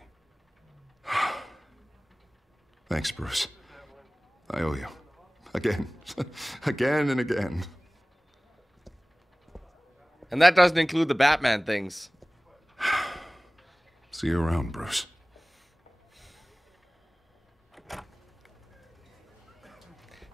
Thanks, Bruce. I owe you. Again. again and again. And that doesn't include the Batman things. See you around, Bruce.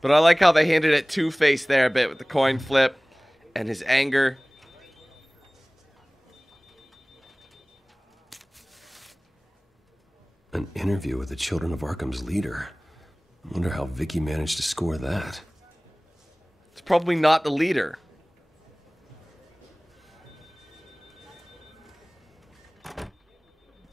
But I like how they handed it Two Face there a bit with the coin flip and his anger. An interview with the Children of Arkham's leader. I wonder how Vicky managed to score that. It's probably not the leader.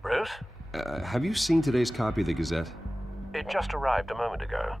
Bruce? Uh, have you seen today's copy of the Gazette? It just arrived a moment ago.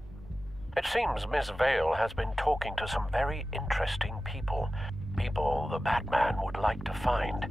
It seems Miss Vale has been talking to some very interesting people. People the Batman would like to find.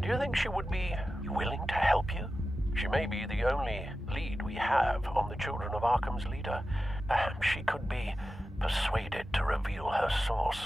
Do you think she would be willing to help you? She may be the only lead we have on the Children of Arkham's leader. Perhaps she could be persuaded to reveal her source.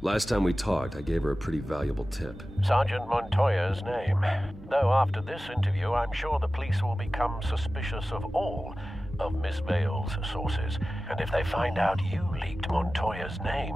Last time we talked, I gave her a pretty valuable tip. Sergeant Montoya's name. Though after this interview, I'm sure the police will become suspicious of all of Miss Vale's sources. And if they find out you leaked Montoya's name,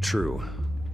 True.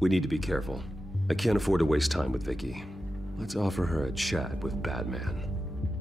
We need to be careful. I can't afford to waste time with Vicky. Let's offer her a chat with Batman.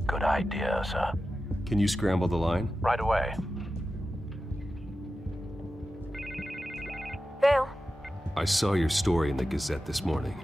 Good idea, sir. Can you scramble the line? Right away. Vale, I saw your story in the Gazette this morning.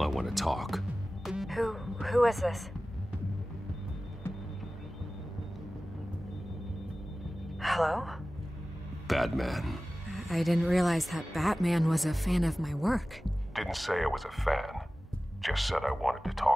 I want to talk. who who is this? Hello? Batman. I didn't realize that Batman was a fan of my work. Didn't say I was a fan. Just said I wanted to talk.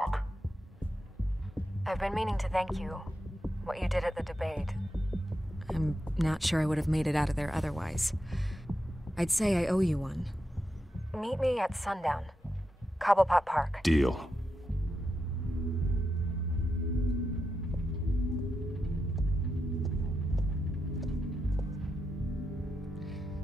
I've been meaning to thank you. What you did at the debate. I'm not sure I would have made it out of there otherwise. I'd say I owe you one. Meet me at sundown. Cobblepot Park. Deal.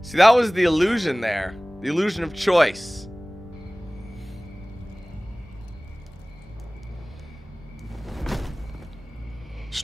See, that was the illusion there. The illusion of choice.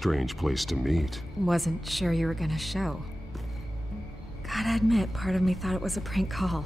Strange place to meet. Wasn't sure you were gonna show. Gotta admit, part of me thought it was a prank call.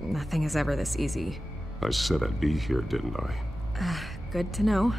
Nothing is ever this easy. I said I'd be here, didn't I? Uh, good to know.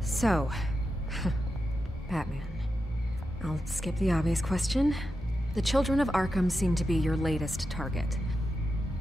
So, Batman. I'll skip the obvious question. The children of Arkham seem to be your latest target.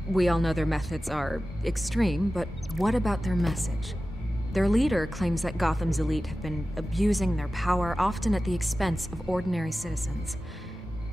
We all know their methods are extreme, but what about their message? Their leader claims that Gotham's elite have been abusing their power, often at the expense of ordinary citizens.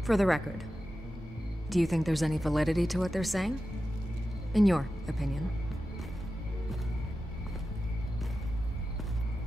For the record, do you think there's any validity to what they're saying? In your opinion?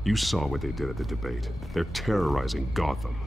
You saw what they did at the debate. They're terrorizing Gotham.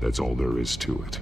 That's all there is to it.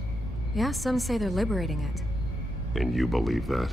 Yeah, some say they're liberating it. And you believe that?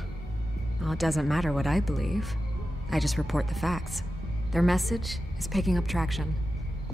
Well, it doesn't matter what I believe. I just report the facts. Their message is picking up traction,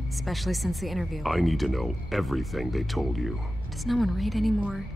especially since the interview. I need to know everything they told you. Does no one read anymore?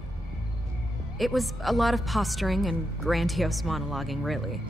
It was a lot of posturing and grandiose monologuing, really.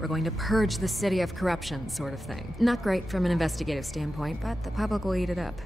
We're going to purge the city of corruption, sort of thing. Not great from an investigative standpoint, but the public will eat it up.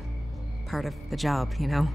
Part of the job, you know?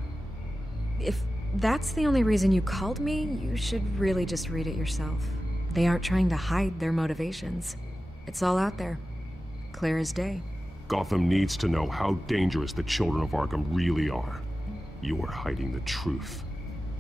If that's the only reason you called me, you should really just read it yourself. They aren't trying to hide their motivations. It's all out there. Clear as day. Gotham needs to know how dangerous the children of Arkham really are. You are hiding the truth.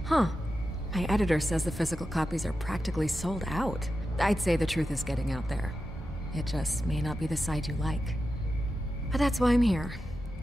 Huh. My editor says the physical copies are practically sold out. I'd say the truth is getting out there. It just may not be the side you like. But that's why I'm here.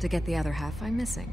To get the other half I'm missing.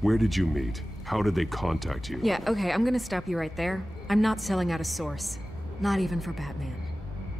Where did you meet? How did they contact you? Yeah, okay, I'm gonna stop you right there. I'm not selling out a source. Not even for Batman.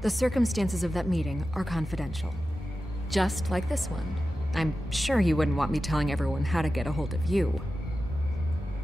The circumstances of that meeting are confidential. Just like this one. I'm sure you wouldn't want me telling everyone how to get a hold of you.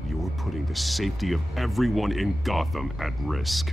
You're putting the safety of everyone in Gotham at risk.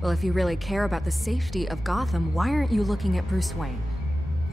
Well, if you really care about the safety of Gotham, why aren't you looking at Bruce Wayne?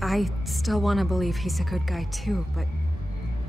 I still want to believe he's a good guy too, but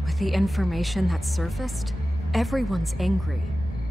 with the information that surfaced, everyone's angry.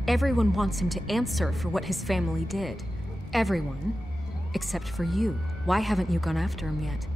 Everyone wants him to answer for what his family did. Everyone, except for you. Why haven't you gone after him yet?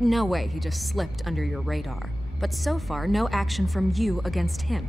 No way he just slipped under your radar. But so far, no action from you against him.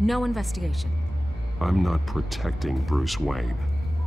No investigation. I'm not protecting Bruce Wayne.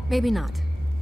Maybe not.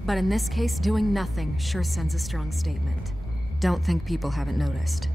But in this case, doing nothing sure sends a strong statement. Don't think people haven't noticed.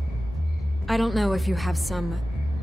I don't know if you have some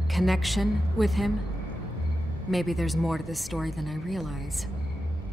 connection with him. Maybe there's more to this story than I realize.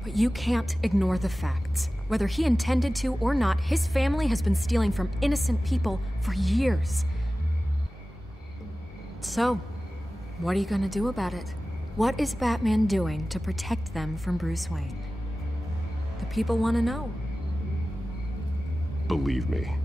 But you can't ignore the facts. Whether he intended to or not, his family has been stealing from innocent people for years. So, what are you gonna do about it? What is Batman doing to protect them from Bruce Wayne? The people want to know. Believe me,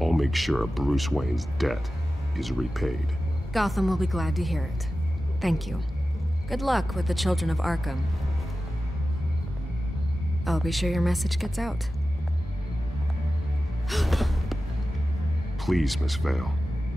I'll make sure Bruce Wayne's debt is repaid. Gotham will be glad to hear it. Thank you. Good luck with the children of Arkham. I'll be sure your message gets out. Please, Miss Vale,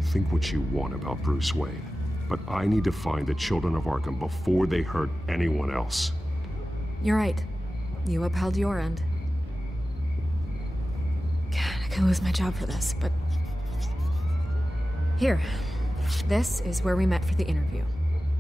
think what you want about Bruce Wayne. But I need to find the children of Arkham before they hurt anyone else. You're right. You upheld your end. God, I could lose my job for this, but... Here. This is where we met for the interview.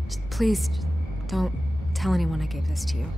Just please, just don't tell anyone I gave this to you.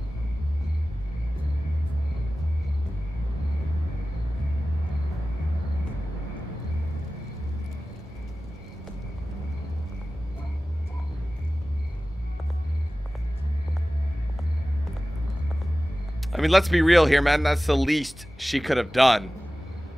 I mean, let's be real here, man. That's the least she could have done.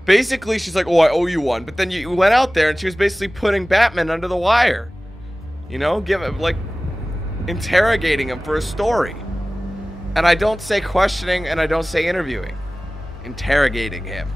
Basically, she's like, oh, I owe you one. But then you went out there and she was basically putting Batman under the wire. You know, give it, like, interrogating him for a story. And I don't say questioning and I don't say interviewing. Interrogating him.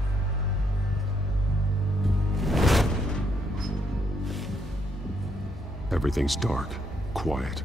Everything's dark, quiet.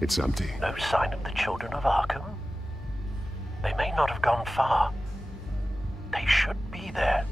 It's empty. No sign of the children of Arkham? They may not have gone far. They should be there.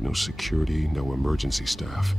No security, no emergency staff.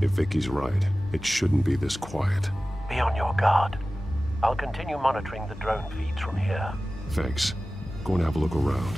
If Vicky's right, it shouldn't be this quiet. Be on your guard. I'll continue monitoring the drone feeds from here. Thanks. Go and have a look around.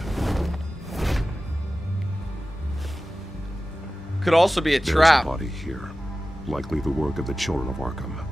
Could also be a There's trap. a body here. Likely the work of the children of Arkham.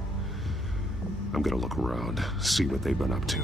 I'm gonna look around, see what they've been up to.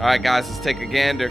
Alright, guys, let's take a gander.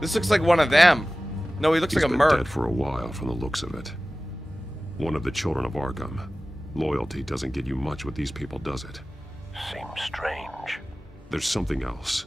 This looks like one of them. No, he looks He's like a been merc. dead for a while from the looks of it. One of the children of Arkham. Loyalty doesn't get you much with these people, does it? Seems strange. There's something else.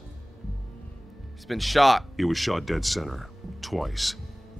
He's been shot. He was shot dead center. Twice.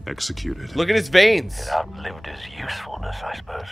Executed. Look at his veins. It outlived his usefulness, I suppose.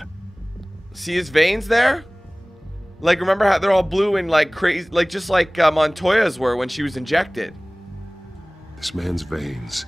See his veins there? Like, remember how they're all blue and like crazy, like just like uh, Montoya's were when she was injected. This man's veins.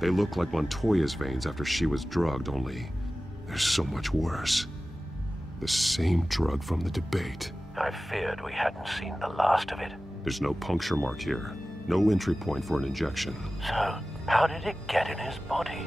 They look like Montoya's veins after she was drugged, only they're so much worse. The same drug from the debate. I feared we hadn't seen the last of it. There's no puncture mark here. No entry point for an injection. So, how did it get in his body?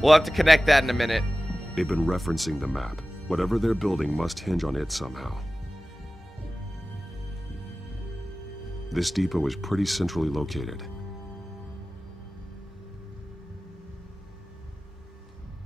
We'll have to connect that in a minute. They've been referencing the map. Whatever they're building must hinge on it somehow. This depot is pretty centrally located.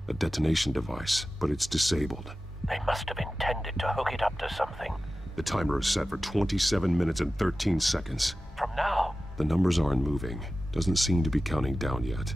A detonation device, but it's disabled. They must have intended to hook it up to something. The timer is set for 27 minutes and 13 seconds. From now? The numbers aren't moving. Doesn't seem to be counting down yet.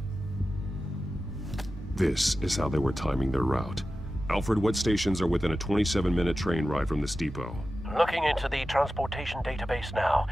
This is how they were timing their route. Alfred, what stations are within a 27-minute train ride from this depot? Looking into the transportation database now.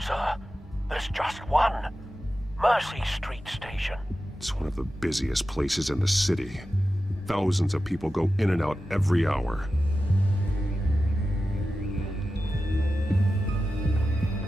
Sir, there's just one. Mercy Street Station. It's one of the busiest places in the city. Thousands of people go in and out every hour.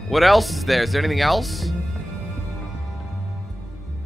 What else is there? Is there anything else?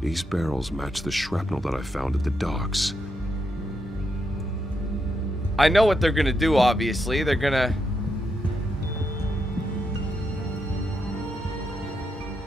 These barrels match the shrapnel that I found at the docks. I know what they're gonna do, obviously. They're gonna...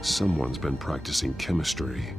Someone's been practicing chemistry.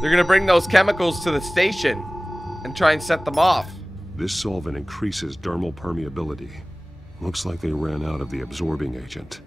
They're gonna bring those chemicals to the station and try and set them off. This solvent increases dermal permeability. Looks like they ran out of the absorbing agent.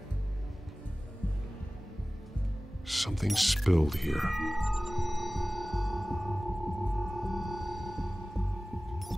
Something spilled here.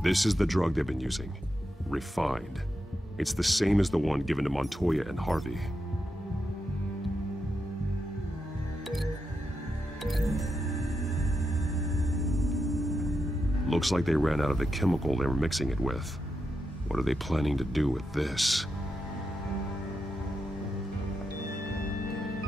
This is the drug they've been using. Refined. It's the same as the one given to Montoya and Harvey. Looks like they ran out of the chemical they were mixing it with. What are they planning to do with this?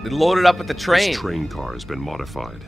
They loaded up at the train. This train car has been modified.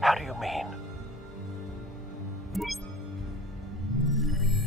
How do you mean?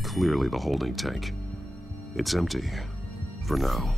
Clearly the holding tank. It's empty. For now.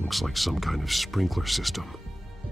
Looks like some kind of sprinkler system.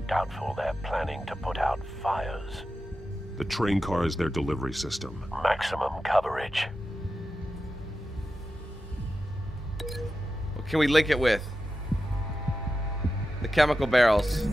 Doubtful they're planning to put out fires. The train car is their delivery system. Maximum coverage. What can we link it with? The chemical barrels.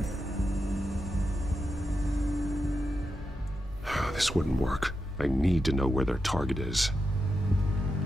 This wouldn't work. I need to know where their target is.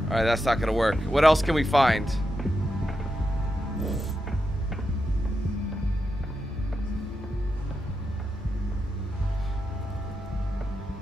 Alright, that's not gonna work. What else can we find?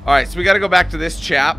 Alright, so we gotta go back to this chap.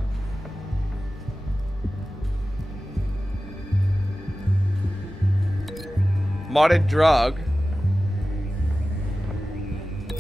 Modded drug.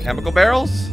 Chemical barrels?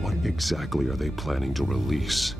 What exactly are they planning to release?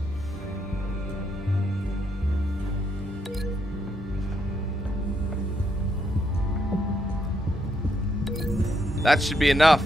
That should be enough.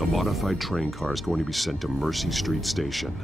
A modified train car is going to be sent to Mercy Street Station.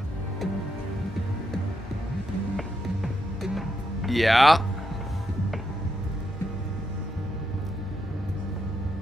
Yeah.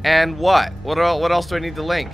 And what? What, what else do I need to link?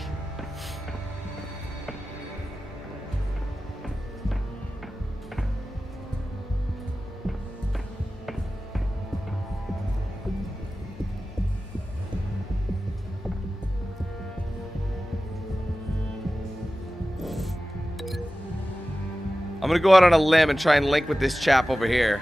I'm gonna go out on a limb and try and link with this chap over here.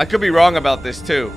I could be wrong about this too.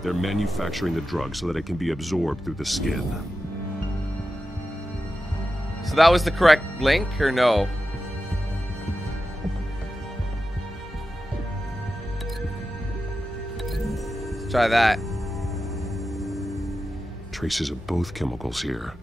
They're manufacturing the drug so that it can be absorbed through the skin. So that was the correct link, or no? Let's try that. Traces of both chemicals here.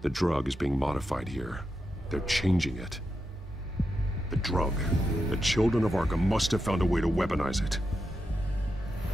The drug is being modified here. They're changing it. The drug. The children of Arkham must have found a way to weaponize it.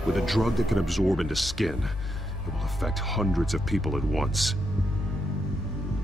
With a drug that can absorb into skin, it will affect hundreds of people at once.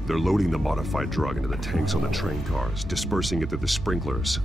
They're loading the modified drug into the tanks on the train cars, dispersing it through the sprinklers.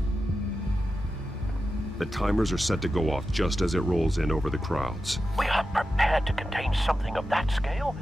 The timers are set to go off just as it rolls in over the crowds. We aren't prepared to contain something of that scale.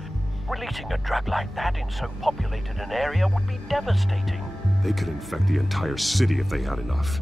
Releasing a drug like that in so populated an area would be devastating. They could infect the entire city if they had enough.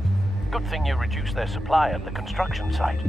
Good thing you reduced their supply at the construction site.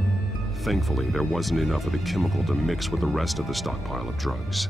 Thankfully, there wasn't enough of the chemical to mix with the rest of the stockpile of drugs.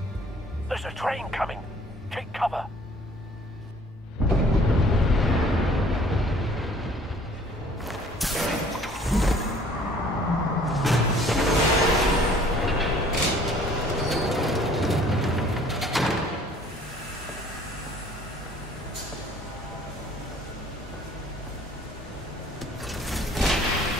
There's a train coming. Take cover.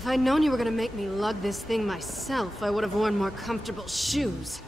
If I'd known you were gonna make me lug this thing myself, I would have worn more comfortable shoes.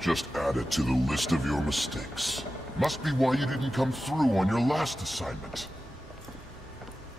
Just add it to the list of your mistakes. Must be why you didn't come through on your last assignment.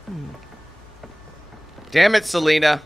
Hmm. Damn it, Selina.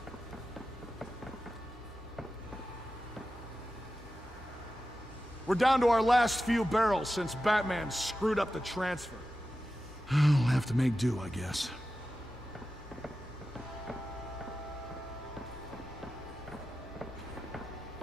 We're down to our last few barrels since Batman screwed up the transfer. We'll have to make do, I guess.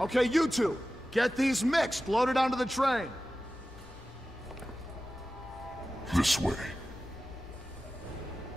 Okay, you two, get these mixed, loaded onto the train. This way.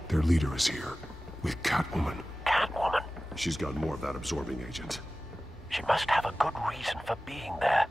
Their leader is here, with Catwoman. Catwoman? She's got more of that absorbing agent. She must have a good reason for being there.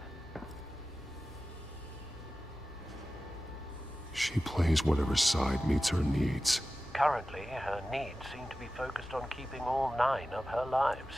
She plays whatever side meets her needs. Currently, her needs seem to be focused on keeping all nine of her lives.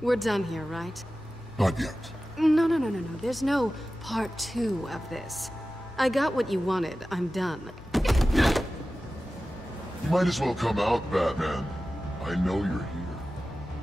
We're done here, right? Not yet. No, no, no, no, no. There's no part two of this. I got what you wanted. I'm done. You might as well come out, Batman. I know you're here.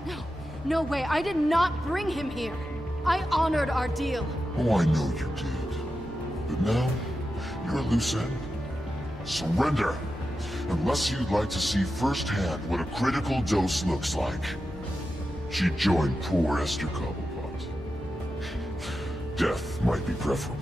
No, no way. I did not bring him here. I honored our deal. Oh, I know you did. But now, you're a loose end. Surrender! Unless you'd like to see firsthand what a critical dose looks like. She joined poor Esther Cobblepot. Death might be preferable.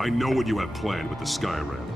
I know what you have planned with the Skyrim.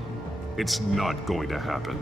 It's not going to happen.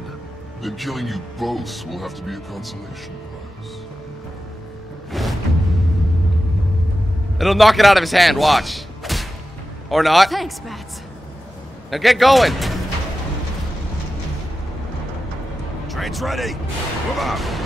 Then killing you both will have to be a consolation prize. It'll knock it out of his hand, watch. Or not. Thanks, Bats. Now get going. Train's ready. Move out.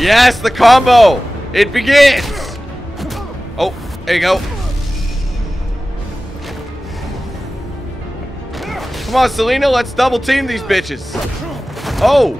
Yes, the combo. It begins. Oh, there you go. Come on, Selina, let's double team these bitches. Oh.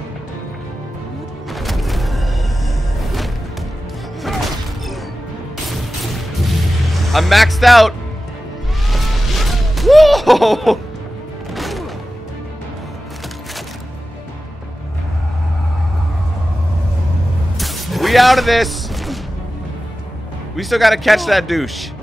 I'm maxed out. Whoa! We out of this. We still gotta catch that douche.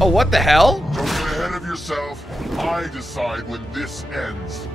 oh, what the hell? Don't get ahead of yourself. I decide when this ends.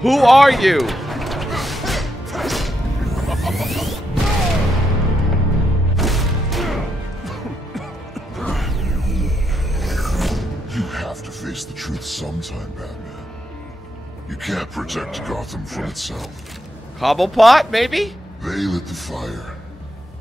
Who are you? Sometime, Batman. You can't protect Gotham from itself. Cobblepot, maybe? They lit the fire.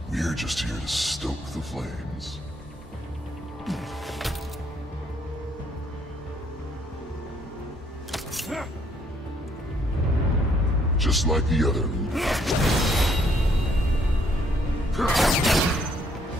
We're just here to stoke the flames. Just like the other.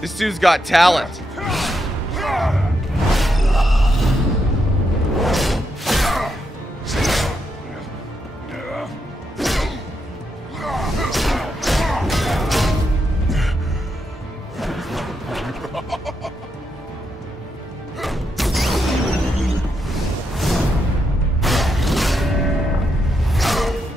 This dude's got talent.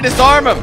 You gotta disarm him.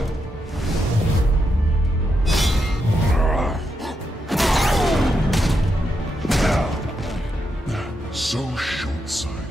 So short-sighted.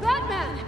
Batman!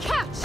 Catch!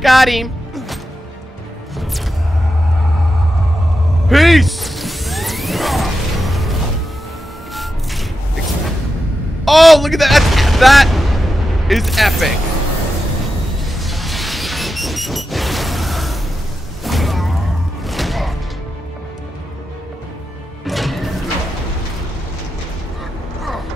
Got him.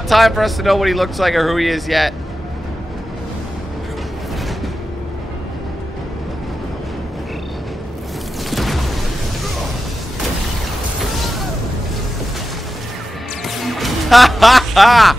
Not time for us to know what he looks like or who he is yet. Ha ha ha!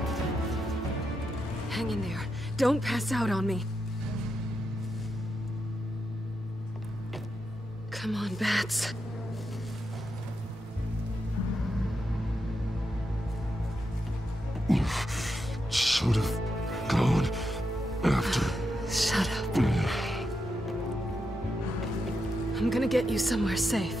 I'm gonna get you somewhere safe.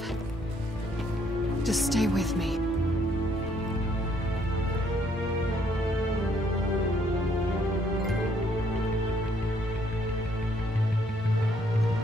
Just stay with me.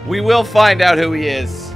We will find out who he is.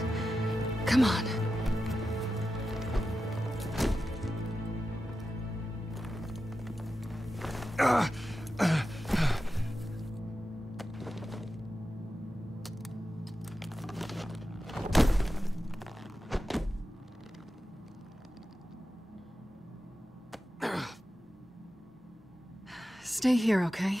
Here, okay?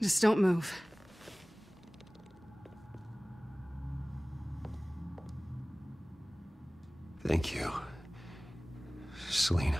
Just don't move. Thank you, Selina.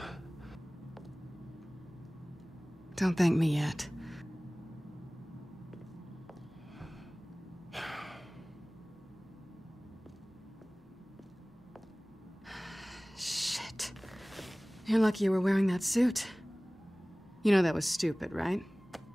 Don't thank me yet. Shit. You're lucky you were wearing that suit. You know that was stupid, right?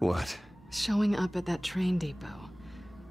What? Showing up at that train depot.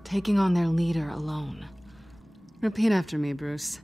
Taking on their leader alone. Repeat after me, Bruce.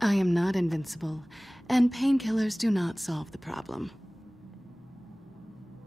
I am not invincible, and painkillers do not solve the problem.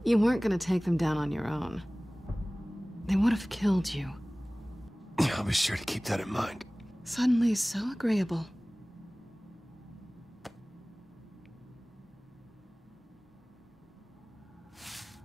You weren't gonna take them down on your own. They would have killed you. I'll be sure to keep that in mind. Suddenly so agreeable.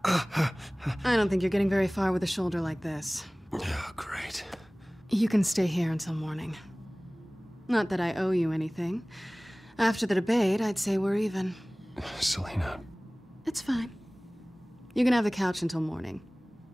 I don't think you're getting very far with a shoulder like this. Oh, great. You can stay here until morning. Not that I owe you anything. After the debate, I'd say we're even. Selina. It's fine. You can have the couch until morning.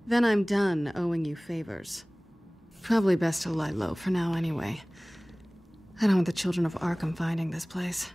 Then I'm done owing you favors. Probably best to lie low for now, anyway. I don't want the children of Arkham finding this place.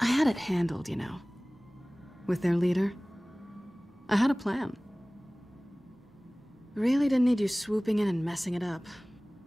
I had it handled, you know. With their leader. I had a plan. Really didn't need you swooping in and messing it up.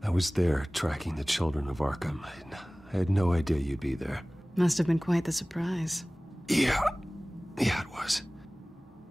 I was there tracking the children of Arkham. I had no idea you'd be there. Must have been quite the surprise. Yeah. Yeah, it was.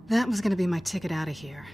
That was gonna be my ticket out of here.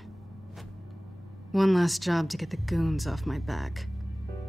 One last job to get the goons off my back.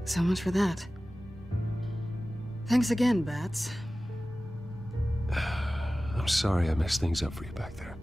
So much for that. Thanks again, Bats. I'm sorry I messed things up for you back there.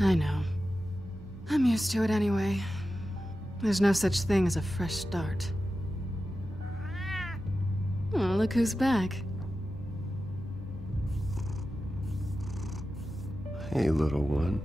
I know. I'm used to it anyway. There's no such thing as a fresh start. Oh, look who's back. Hey, little one.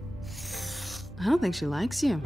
I don't think she likes you.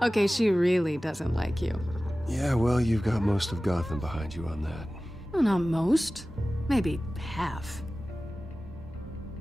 okay, she really doesn't like you. Yeah, well, you've got most of Gotham behind you on that. Well, not most. Maybe half.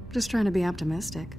Just trying to be optimistic.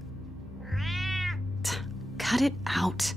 Cut it out.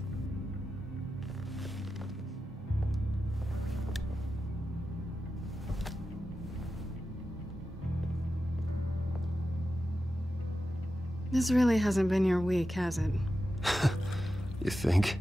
This really hasn't been your week, has it? You think?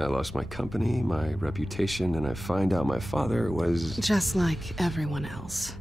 I lost my company, my reputation, and I find out my father was. Just like everyone else.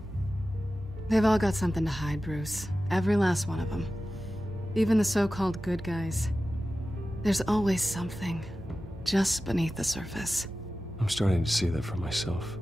They've all got something to hide, Bruce. Every last one of them. Even the so-called good guys. There's always something. Just beneath the surface. I'm starting to see that for myself.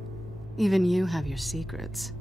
Even you have your secrets.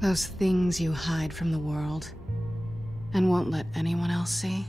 Those things you hide from the world. And won't let anyone else see.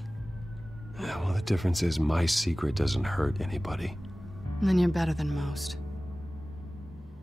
Yeah, well, the difference is my secret doesn't hurt anybody. Then you're better than most.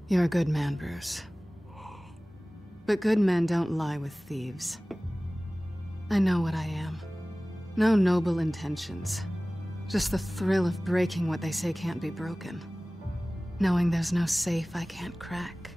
You're a good man, Bruce. But good men don't lie with thieves. I know what I am. No noble intentions. Just the thrill of breaking what they say can't be broken. Knowing there's no safe I can't crack.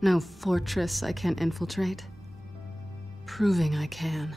No fortress I can't infiltrate. Proving I can.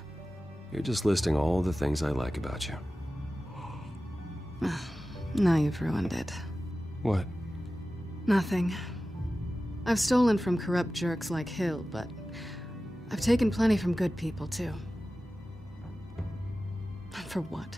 You're just listing all the things I like about you. Now you've ruined it. What? Nothing. I've stolen from corrupt jerks like Hill, but I've taken plenty from good people, too. For what?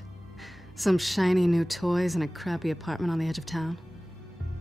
Some shiny new toys and a crappy apartment on the edge of town?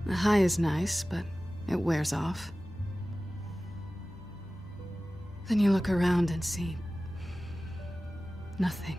The high is nice, but it wears off. Then you look around and see nothing.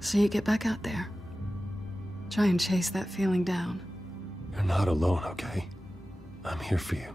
So you get back out there. Try and chase that feeling down. You're not alone, okay? I'm here for you.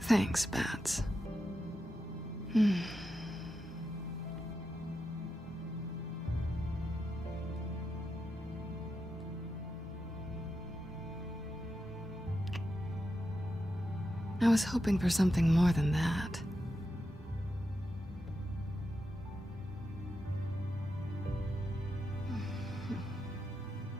Thanks, Bats. Hmm. I was hoping for something more than that.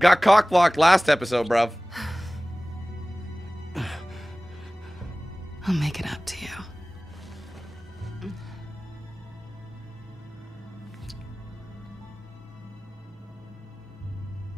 Got cock blocked last episode, bruv.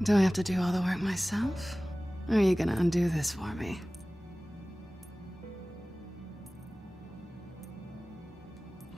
Do I have to do all the work myself? Or are you gonna undo this for me?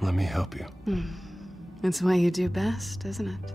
Let me help you. Hmm. It's what you do best, isn't it?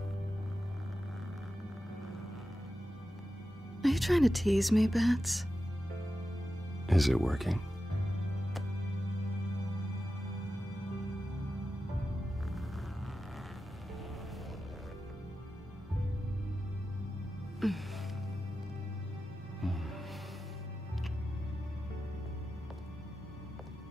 Are you trying to tease me, Bats? Is it working?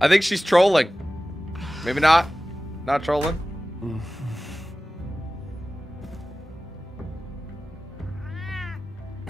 I think she's trolling. Maybe not. Not trolling.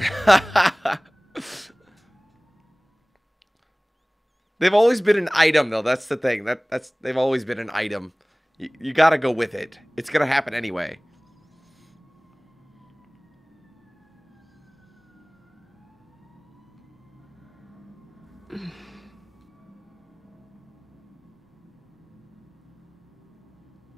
they've always been an item though. That's the thing. That that's they've always been an item. You, you got to go with it. It's to happen anyway.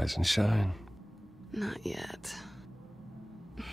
Rise and shine. Not yet.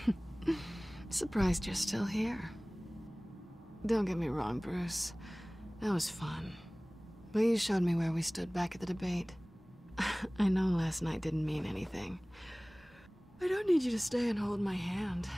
Surprised you're still here. Don't get me wrong, Bruce. That was fun. But you showed me where we stood back at the debate. I know last night didn't mean anything. I don't need you to stay and hold my hand.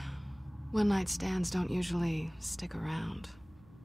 One night stands don't usually stick around.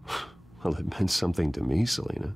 Well, it meant something to me, Selina.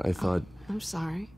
I thought. I'm sorry.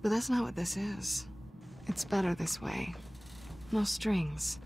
But that's not what this is. It's better this way. No strings.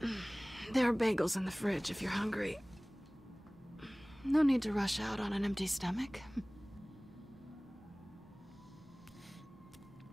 There are bagels in the fridge if you're hungry. No need to rush out on an empty stomach.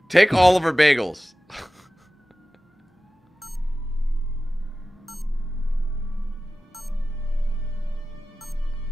Take all of her bagels.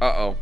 Uh-oh.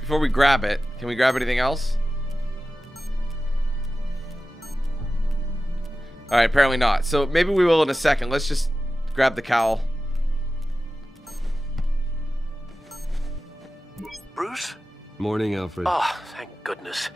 Before we grab it, can we grab anything else? Alright, apparently not. So maybe we will in a second. Let's just grab the cowl. Bruce? Morning, Alfred. Oh, thank goodness.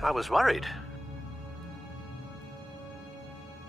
I was worried.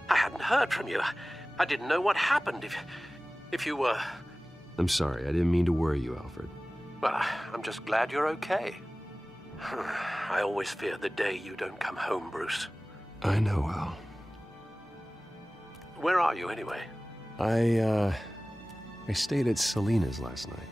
I hadn't heard from you. I didn't know what happened if if you were I'm sorry. I didn't mean to worry you, Alfred. well, I'm just glad you're okay. I always fear the day you don't come home, Bruce. I know, Al. Where are you anyway? I, uh. I stayed at Selina's last night.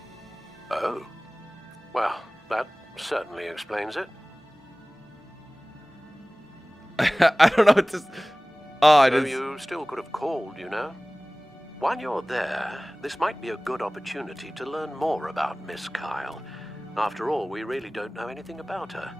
Oh. Well, that certainly explains it. I don't know what to... Oh, I Though just... you still could have called, you know. While you're there, this might be a good opportunity to learn more about Miss Kyle. After all, we really don't know anything about her.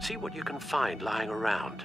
See what you can find lying around.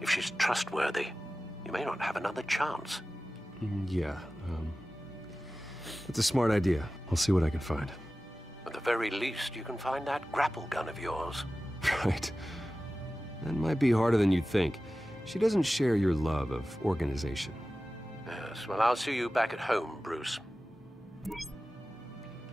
If she's trustworthy, you may not have another chance. Mm, Yeah, um. That's a smart idea. I'll see what I can find. At the very least, you can find that grapple gun of yours. Right. That might be harder than you'd think. She doesn't share your love of organization. Yes, well, I'll see you back at home, Bruce.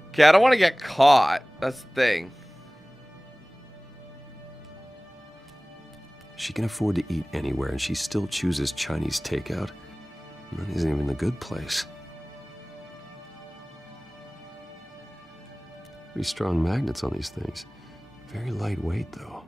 Okay, I don't want to get caught. That's the thing. She can afford to eat anywhere, and she still chooses Chinese takeout. That isn't even the good place. Pretty strong magnets on these things. Very lightweight, though.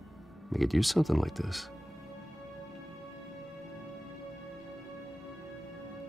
We could use something like this.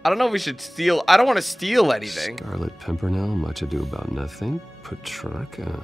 I don't know if we should steal. I don't want to steal anything. Scarlet Pimpernel, much ado about nothing. Petrarca.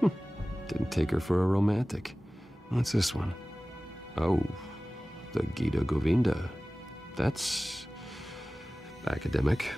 Hm, Didn't take her for a romantic. What's this one? Oh, the Gita Govinda. That's academic.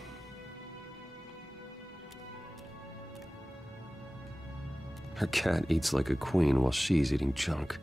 Her cat eats like a queen while she's eating junk.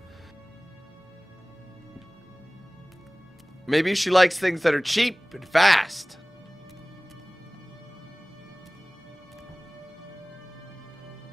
Maybe she likes things that are cheap and fast.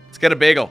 Let's get a bagel.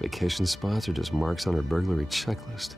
Vacation spots are just marks on her burglary checklist.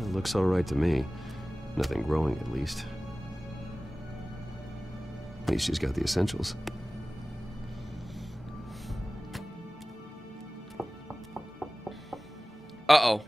It looks all right to me. Nothing growing, at least. At least she's got the essentials. Uh-oh.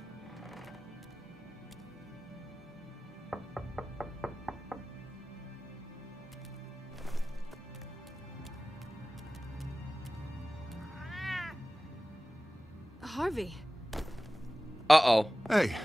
Hey,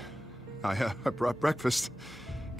I, uh, I brought breakfast.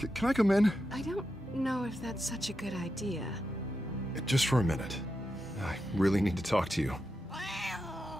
C- can I come in? I don't know if that's such a good idea. Just for a minute. I really need to talk to you.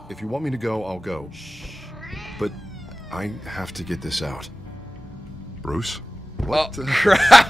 If you want me to go, I'll go. But I have to get this out. Bruce? What oh, the- crap!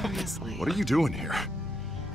What are you doing here?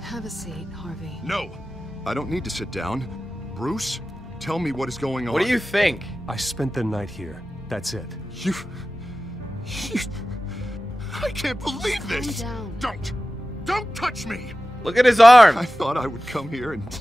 Have a seat, Harvey. No! I don't need to sit down. Bruce, tell me what is going on. What do you think? I spent the night here. That's it. You... you... I can't believe this! down. Don't! Don't touch me! Look at his arm. I thought I would come here and...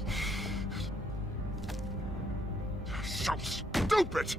So stupid!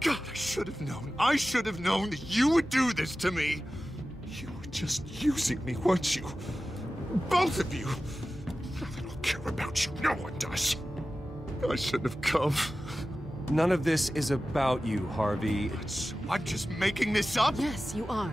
God, I should have known. I should have known that you would do this to me. You were just using me, weren't you? Both of you. I don't care about you. No one does. I shouldn't have come. None of this is about you, Harvey. So I'm just making this up? Yes, you are.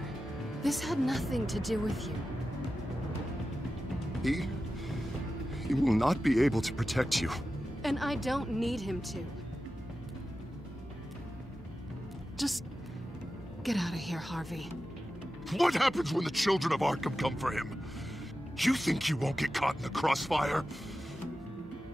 This had nothing to do with you. He... He will not be able to protect you. And I don't need him to. Just get out of here, Harvey. What happens when the children of Arkham come for him? You think you won't get caught in the crossfire?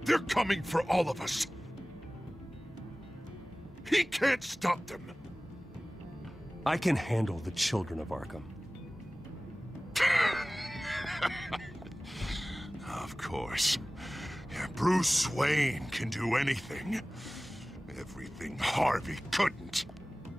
They're coming for all of us. He can't stop them. I can handle the children of Arkham. Of course. Yeah, Bruce Wayne can do anything. Everything Harvey couldn't.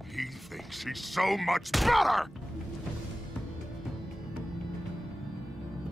He thinks he's so much better!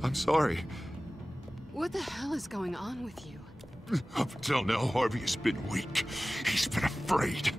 I'm sorry. What the hell is going on with you? Up until now, Harvey has been weak. He's been afraid.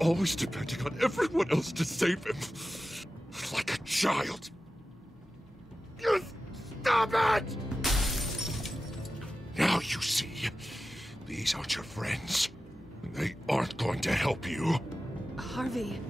Always depending on everyone else to save him. Like a child. You stop it! Now you see. These aren't your friends. They aren't going to help you. Harvey.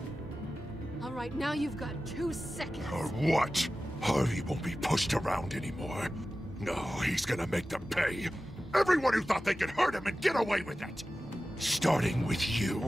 All right, now you've got two seconds. Or what? Harvey won't be pushed around anymore. No, he's gonna make them pay. Everyone who thought they could hurt him and get away with it. Starting with you.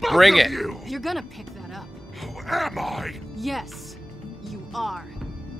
Both Bring it. You. You're gonna pick that up. Who am I? Yes, you are.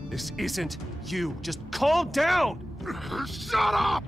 This isn't you. Just calm down! Shut up!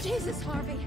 Jesus, Harvey.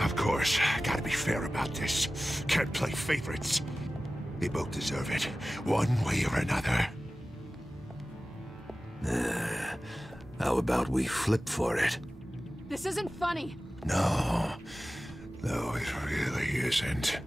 Of course, gotta be fair about this. Can't play favorites. They both deserve it, one way or another. Uh, how about we flip for it? This isn't funny. No. No, it really isn't.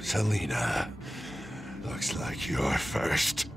Selina, looks like you're first.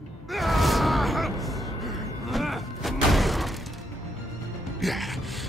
Yeah,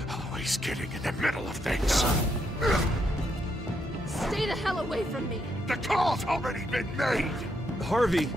always getting in the middle of things. Stay the hell away from me. The call's already been made! Harvey!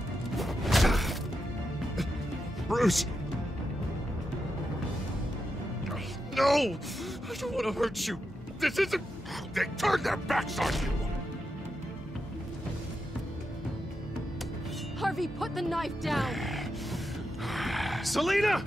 Bruce! No! I don't want to hurt you. This isn't... They turned their backs on you! Harvey, put the knife down. Selina!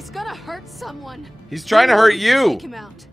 He's gonna hurt someone. He's trying to hurt you. Take you. him out.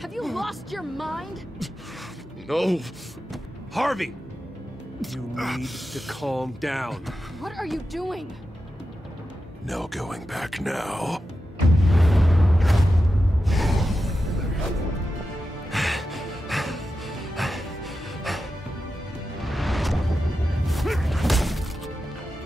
Have you lost your mind? No. Harvey! You need to calm down. What are you doing? No going back now.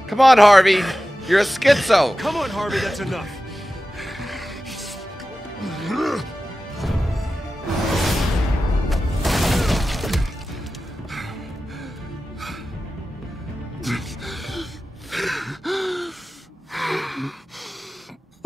Come on, Harvey. You're a schizo. Come on, Harvey, that's enough.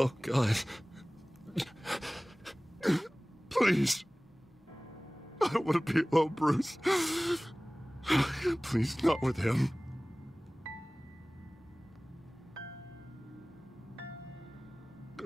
Oh, God. Please. I don't want to be alone, Bruce. Please, not with him.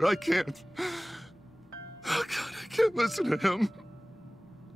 But I can't. Oh, God, I can't listen to him.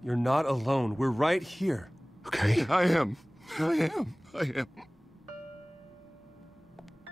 You're not alone. We're right here. Okay? I am. I am. I am.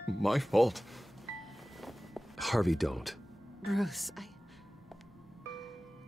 My fault. Harvey, don't. Bruce, I.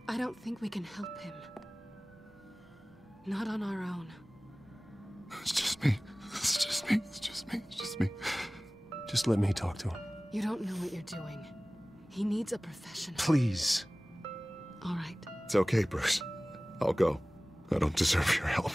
I don't think we can help him. Not on our own. It's just me. It's just me. It's just me. It's just me. Just let me talk to him. You don't know what you're doing. He needs a professional. Please. All right. It's okay, Bruce. I'll go. I don't deserve your help.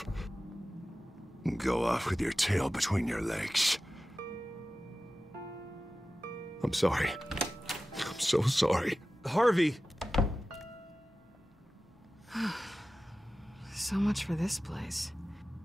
Go off with your tail between your legs. I'm sorry. I'm so sorry. Harvey! So much for this place.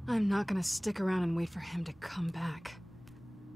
I'm not gonna stick around and wait for him to come back.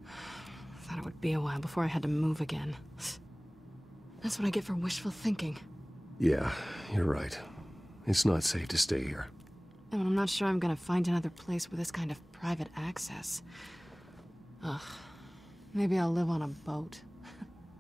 Thought it would be a while before I had to move again. That's what I get for wishful thinking. Yeah, you're right. It's not safe to stay here. And I'm not sure I'm gonna find another place with this kind of private access. Ugh. Maybe I'll live on a boat.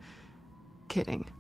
Kidding.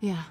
Yeah.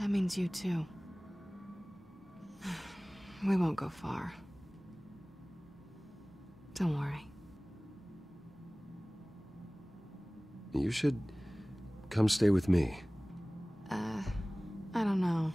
That means you too. We won't go far. Don't worry. You should come stay with me. Uh, I don't know.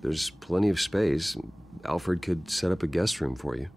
There's plenty of space. Alfred could set up a guest room for you.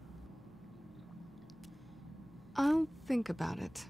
I'll think about it.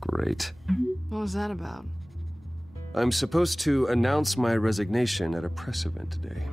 Great. What was that about? I'm supposed to announce my resignation at a press event today.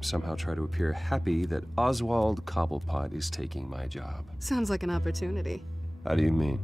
Somehow try to appear happy that Oswald Cobblepot is taking my job. Sounds like an opportunity. How do you mean?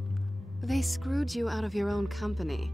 They screwed you out of your own company.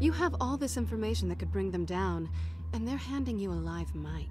You have all this information that could bring them down, and they're handing you a live mic.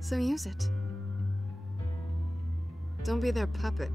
So use it. Don't be their puppet.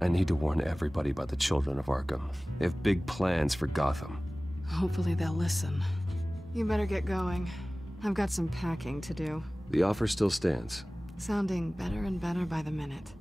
I need to warn everybody about the children of Arkham. They have big plans for Gotham. Hopefully they'll listen. You better get going. I've got some packing to do. The offer still stands. Sounding better and better by the minute.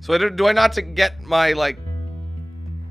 So I do, do I not to get my like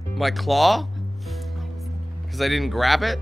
my claw? Because I didn't grab it.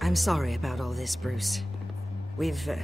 I'm sorry about all this, Bruce. We've, uh,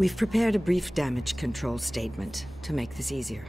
We've prepared a brief damage control statement to make this easier.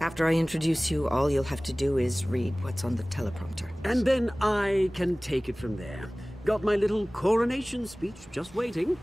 After I introduce you, all you'll have to do is read what's on the teleprompter. And then I can take it from there. Got my little coronation speech just waiting.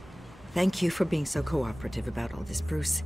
Thank you for being so cooperative about all this, Bruce.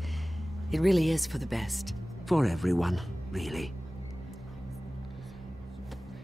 It really is for the best. For everyone, really.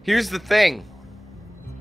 Here's the thing.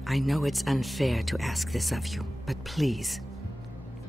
I know it's unfair to ask this of you, but please.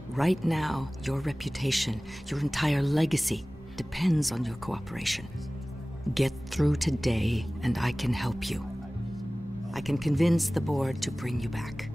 Right now, your reputation, your entire legacy, depends on your cooperation. Get through today, and I can help you. I can convince the board to bring you back.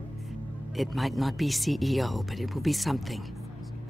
It might not be CEO, but it will be something.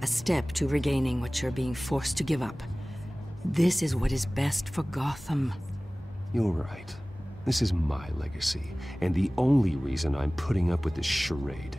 A step to regaining what you're being forced to give up. This is what is best for Gotham. You're right. This is my legacy, and the only reason I'm putting up with this charade.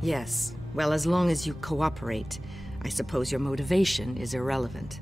Yes. Well, as long as you cooperate, I suppose your motivation is irrelevant.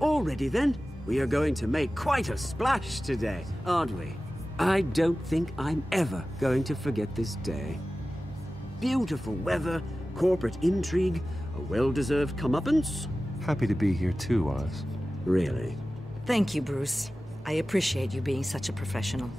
Already then, we are going to make quite a splash today, aren't we? I don't think I'm ever going to forget this day. Beautiful weather, corporate intrigue, a well-deserved comeuppance. Happy to be here too, Oz. Really? Thank you, Bruce. I appreciate you being such a professional.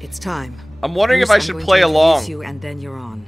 It's time. I'm wondering Bruce, if I I'm should going play to along. introduce You and then you're on.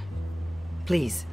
Please,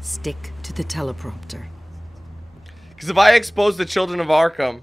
stick to the teleprompter. Because if I expose the children of Arkham,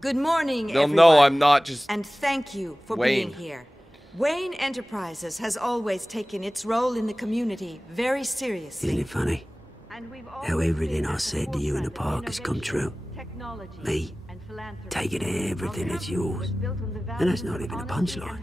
Good morning, they'll everyone. know I'm not just. And thank you for Wayne. being here. Wayne Enterprises has always taken its role in the community very seriously. Isn't it funny? How everything I said to you in the park has come true. Me, taking everything that's yours. And that's not even a punchline.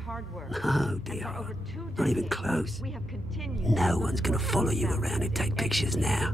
No, dear. Not even close. No one's gonna follow you around and take pictures now.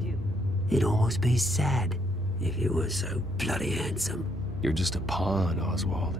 It'd almost be sad if you were so bloody handsome. You're just a pawn, Oswald.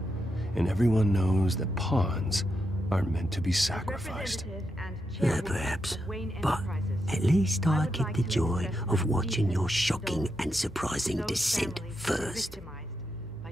And everyone knows that pawns are meant to be sacrificed. Uh, perhaps. But at least I get the joy of watching your shocking and surprising descent first.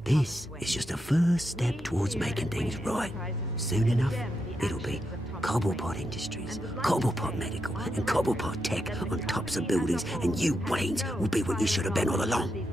This is just a first step towards making things right. Soon enough, it'll be Cobblepot Industries, Cobblepot Medical, and Cobblepot Tech on tops of buildings, and you, Waynes, will be what you should have been all along.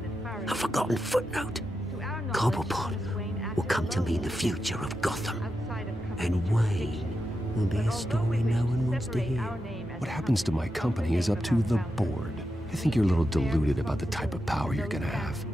A forgotten footnote. Cobblepot will come to mean the future of Gotham. And Wayne will be a story no one wants to hear. What happens to my company is up to the board. I think you're a little deluded about the type of power you're gonna have.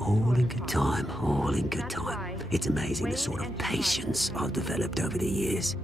All in good time, all in good time. It's amazing the sort of patience I've developed over the years.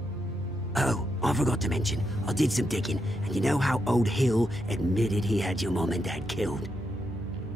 Oh, I forgot to mention, I did some digging, and you know how old Hill admitted he had your mom and dad killed?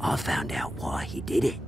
I found out why he did it.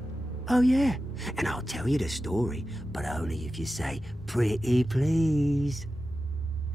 Oh, yeah, and I'll tell you the story, but only if you say, pretty please.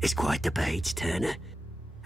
It's quite the page, Turner.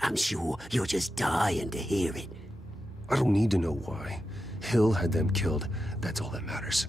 I'm sure you're just dying to hear it. I don't need to know why. Hill had them killed. That's all that matters.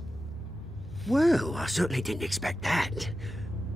Well, I certainly didn't expect that.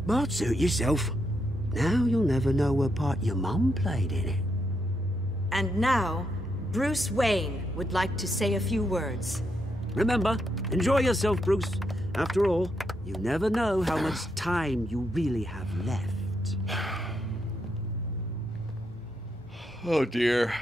But suit yourself. Now you'll never know what part your mum played in it. And now, Bruce Wayne would like to say a few words. Remember, enjoy yourself, Bruce. After all, you never know how much time you really have left. Oh dear.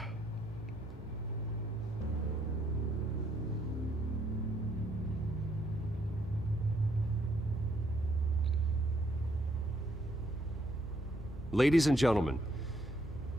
Ladies and gentlemen,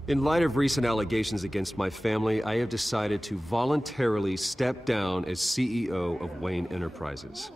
in light of recent allegations against my family, I have decided to voluntarily step down as CEO of Wayne Enterprises.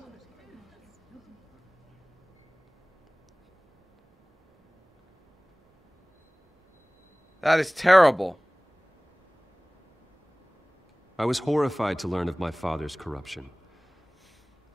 That is terrible. I was horrified to learn of my father's corruption.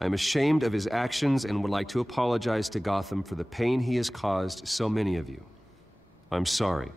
I am ashamed of his actions and would like to apologize to Gotham for the pain he has caused so many of you. I'm sorry.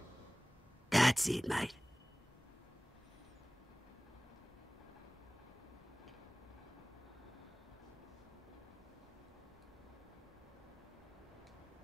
That's it, mate.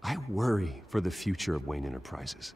I worry for the future of Wayne Enterprises.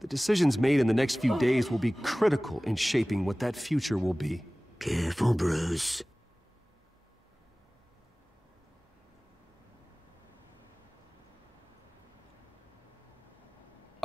The decisions made in the next few days will be critical in shaping what that future will be. Careful, Bruce.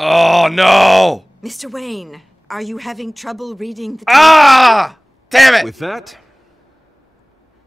Oh no! Mr. Wayne, are you having trouble reading the Ah! Damn it! With that,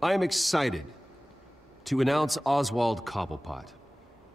I am excited to announce Oswald Cobblepot,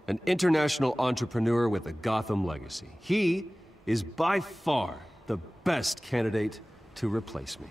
an international entrepreneur with a Gotham legacy. He is by far the best candidate to replace me.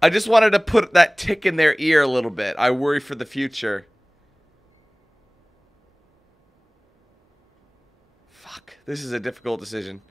I just wanted to put that tick in their ear a little bit. I worry for the future. Fuck. This is a difficult decision.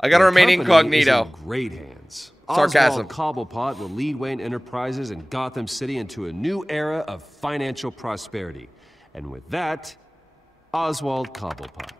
I gotta The remain incognito. in great hands. Sarcasm. Oswald Cobblepot will lead Wayne Enterprises and Gotham City into a new era of financial prosperity. And with that, Oswald Cobblepot.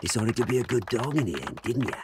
Decided to be a good dog in the end, didn't ya?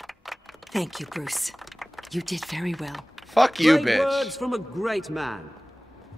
Thank you, Bruce. You did very well. Fuck you, great bitch. words from a great man.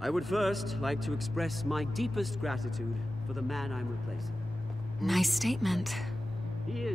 I would first like to express my deepest gratitude for the man I'm replacing. Nice statement.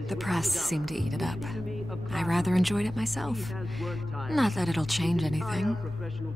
The press seemed to eat it up. I rather enjoyed it myself. Not that it'll change anything.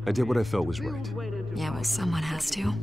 I did what I felt was right. Yeah, well, someone has to.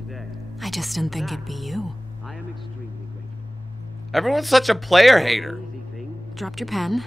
I just didn't think it'd be you. Everyone's such a player hater. Dropped your pen.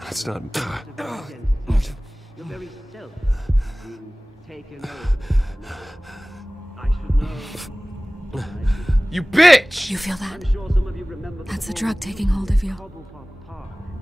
That's not. Your very self being taken over. I should know. You bitch! You feel that? That's the drug taking hold of you.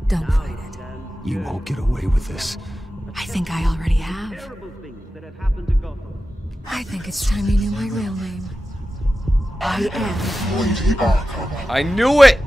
Don't fight it. You won't get away with this. I think I already have. I think it's time you knew my real name. I am. I knew it!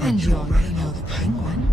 And you already know the penguin.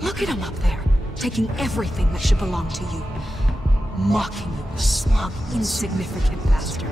Look at him up there, taking everything that should belong to you. Mocking you, a smug, insignificant bastard.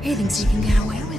He thinks he can get away with it.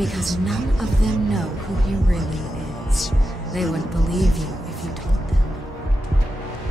Because none of them know who he really is. They wouldn't believe you if you told them.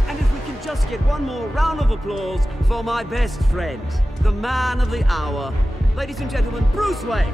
And if we can just get one more round of applause for my best friend, the man of the hour, ladies and gentlemen, Bruce Wayne.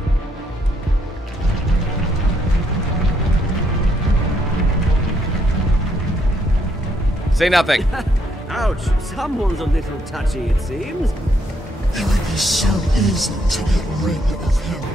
Say nothing. Ouch, someone's a little touchy, it seems. It would be so easy to get rid of him.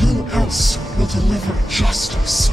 Who else will deliver justice?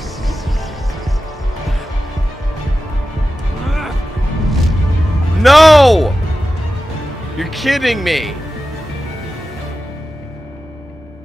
No! You're kidding me.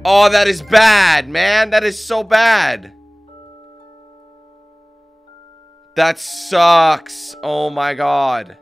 Oh, that is bad, man. That is so bad. That sucks. Oh my god.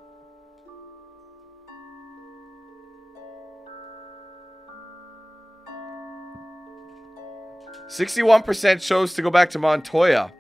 Sixty-one percent chose to go back to Montoya.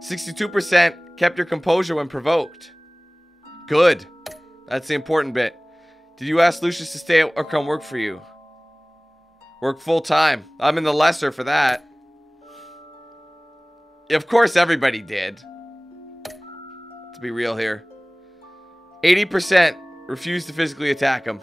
Sixty-two percent kept your composure when provoked. Good. That's the important bit. Did you ask Lucius to stay or come work for you? Work full time. I'm in the lesser for that. Of course everybody did. To be real here. 80% refused to physically attack him.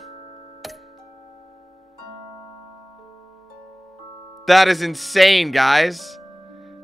That is insane, guys.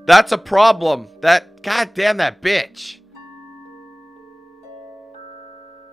That's a problem. That, god damn that bitch.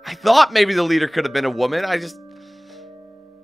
I thought maybe the leader could have been a woman. I just,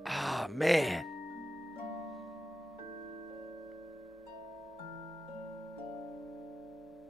ah, oh, man.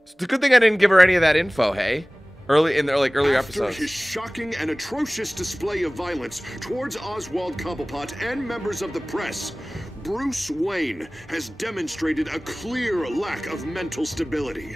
It's a good thing I didn't give her any of that info, hey? Early in the like earlier After episodes. his shocking and atrocious display of violence towards Oswald Cobblepot and members of the press, Bruce Wayne has demonstrated a clear lack of mental stability.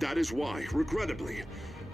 That is why, regrettably,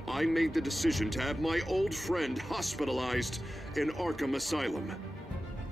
I made the decision to have my old friend hospitalized in Arkham Asylum.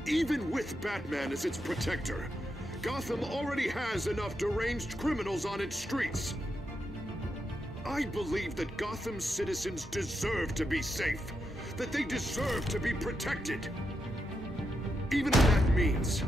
Even with Batman as its protector, Gotham already has enough deranged criminals on its streets. I believe that Gotham's citizens deserve to be safe, that they deserve to be protected. Even if that means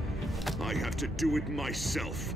I have to do it myself.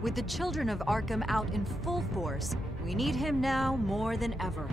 With the children of Arkham out in full force, we need him now more than ever.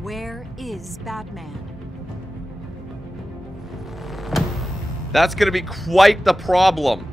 Where is Batman? That's going to be quite the problem.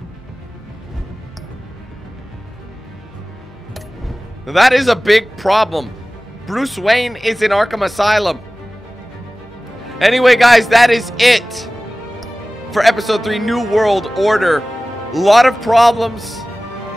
That is a big problem. Bruce Wayne is in Arkham Asylum. Anyway, guys, that is it for episode 3 New World Order. A lot of problems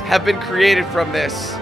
have been created from this.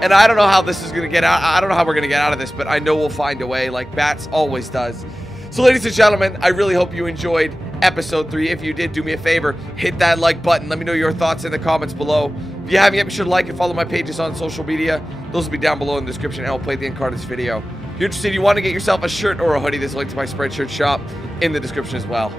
And I don't know how this is going to get out. I don't know how we're going to get out of this, but I know we'll find a way like Bats always does. So ladies and gentlemen, I really hope you enjoyed episode 3. If you did, do me a favor, hit that like button. Let me know your thoughts in the comments below. If you haven't yet, be sure to like and follow my pages on social media. Those will be down below in the description and I'll play the end card of this video. If you're interested, you want to get yourself a shirt or a hoodie, there's a link to my Spreadshirt shop in the description as well.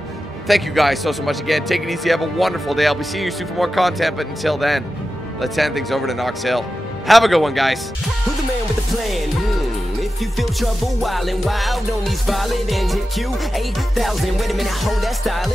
Thank you guys so, so much again. Take it easy. Have a wonderful day. I'll be seeing you soon for more content, but until then, let's hand things over to Knox Hill. Have a good one, guys. Who's the man with the plan? Hmm. If you feel trouble wild and wild on these violent ends, hit Q 8000. Wait a minute, hold that style.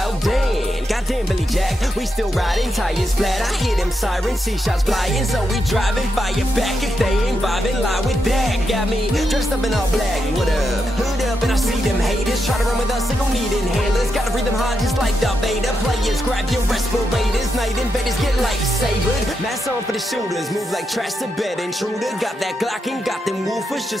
Damn, goddamn Billy Jack, we still riding tires flat. I hear them sirens, see shots flying, so we driving fire back. If they ain't vibing, lie with that. Got me dressed up in all black. What up? Hood up, and I see them haters try to run with us. They gon' need inhalers. Gotta breathe them hard just like Darth Vader. Players, grab your respirators. Night invaders get lightsabered. Mask on for the shooters, move like trash to bed intruder. Got that Glock and got them woofers. Just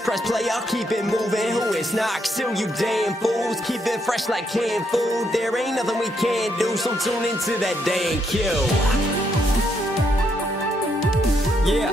press play, I'll keep it moving. Who is Knox? Still you damn fools. Keep it fresh like canned food. There ain't nothing we can't do, so tune into that damn cue. Yeah.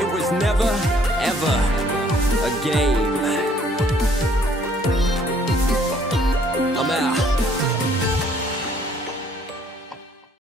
It was never, ever a game.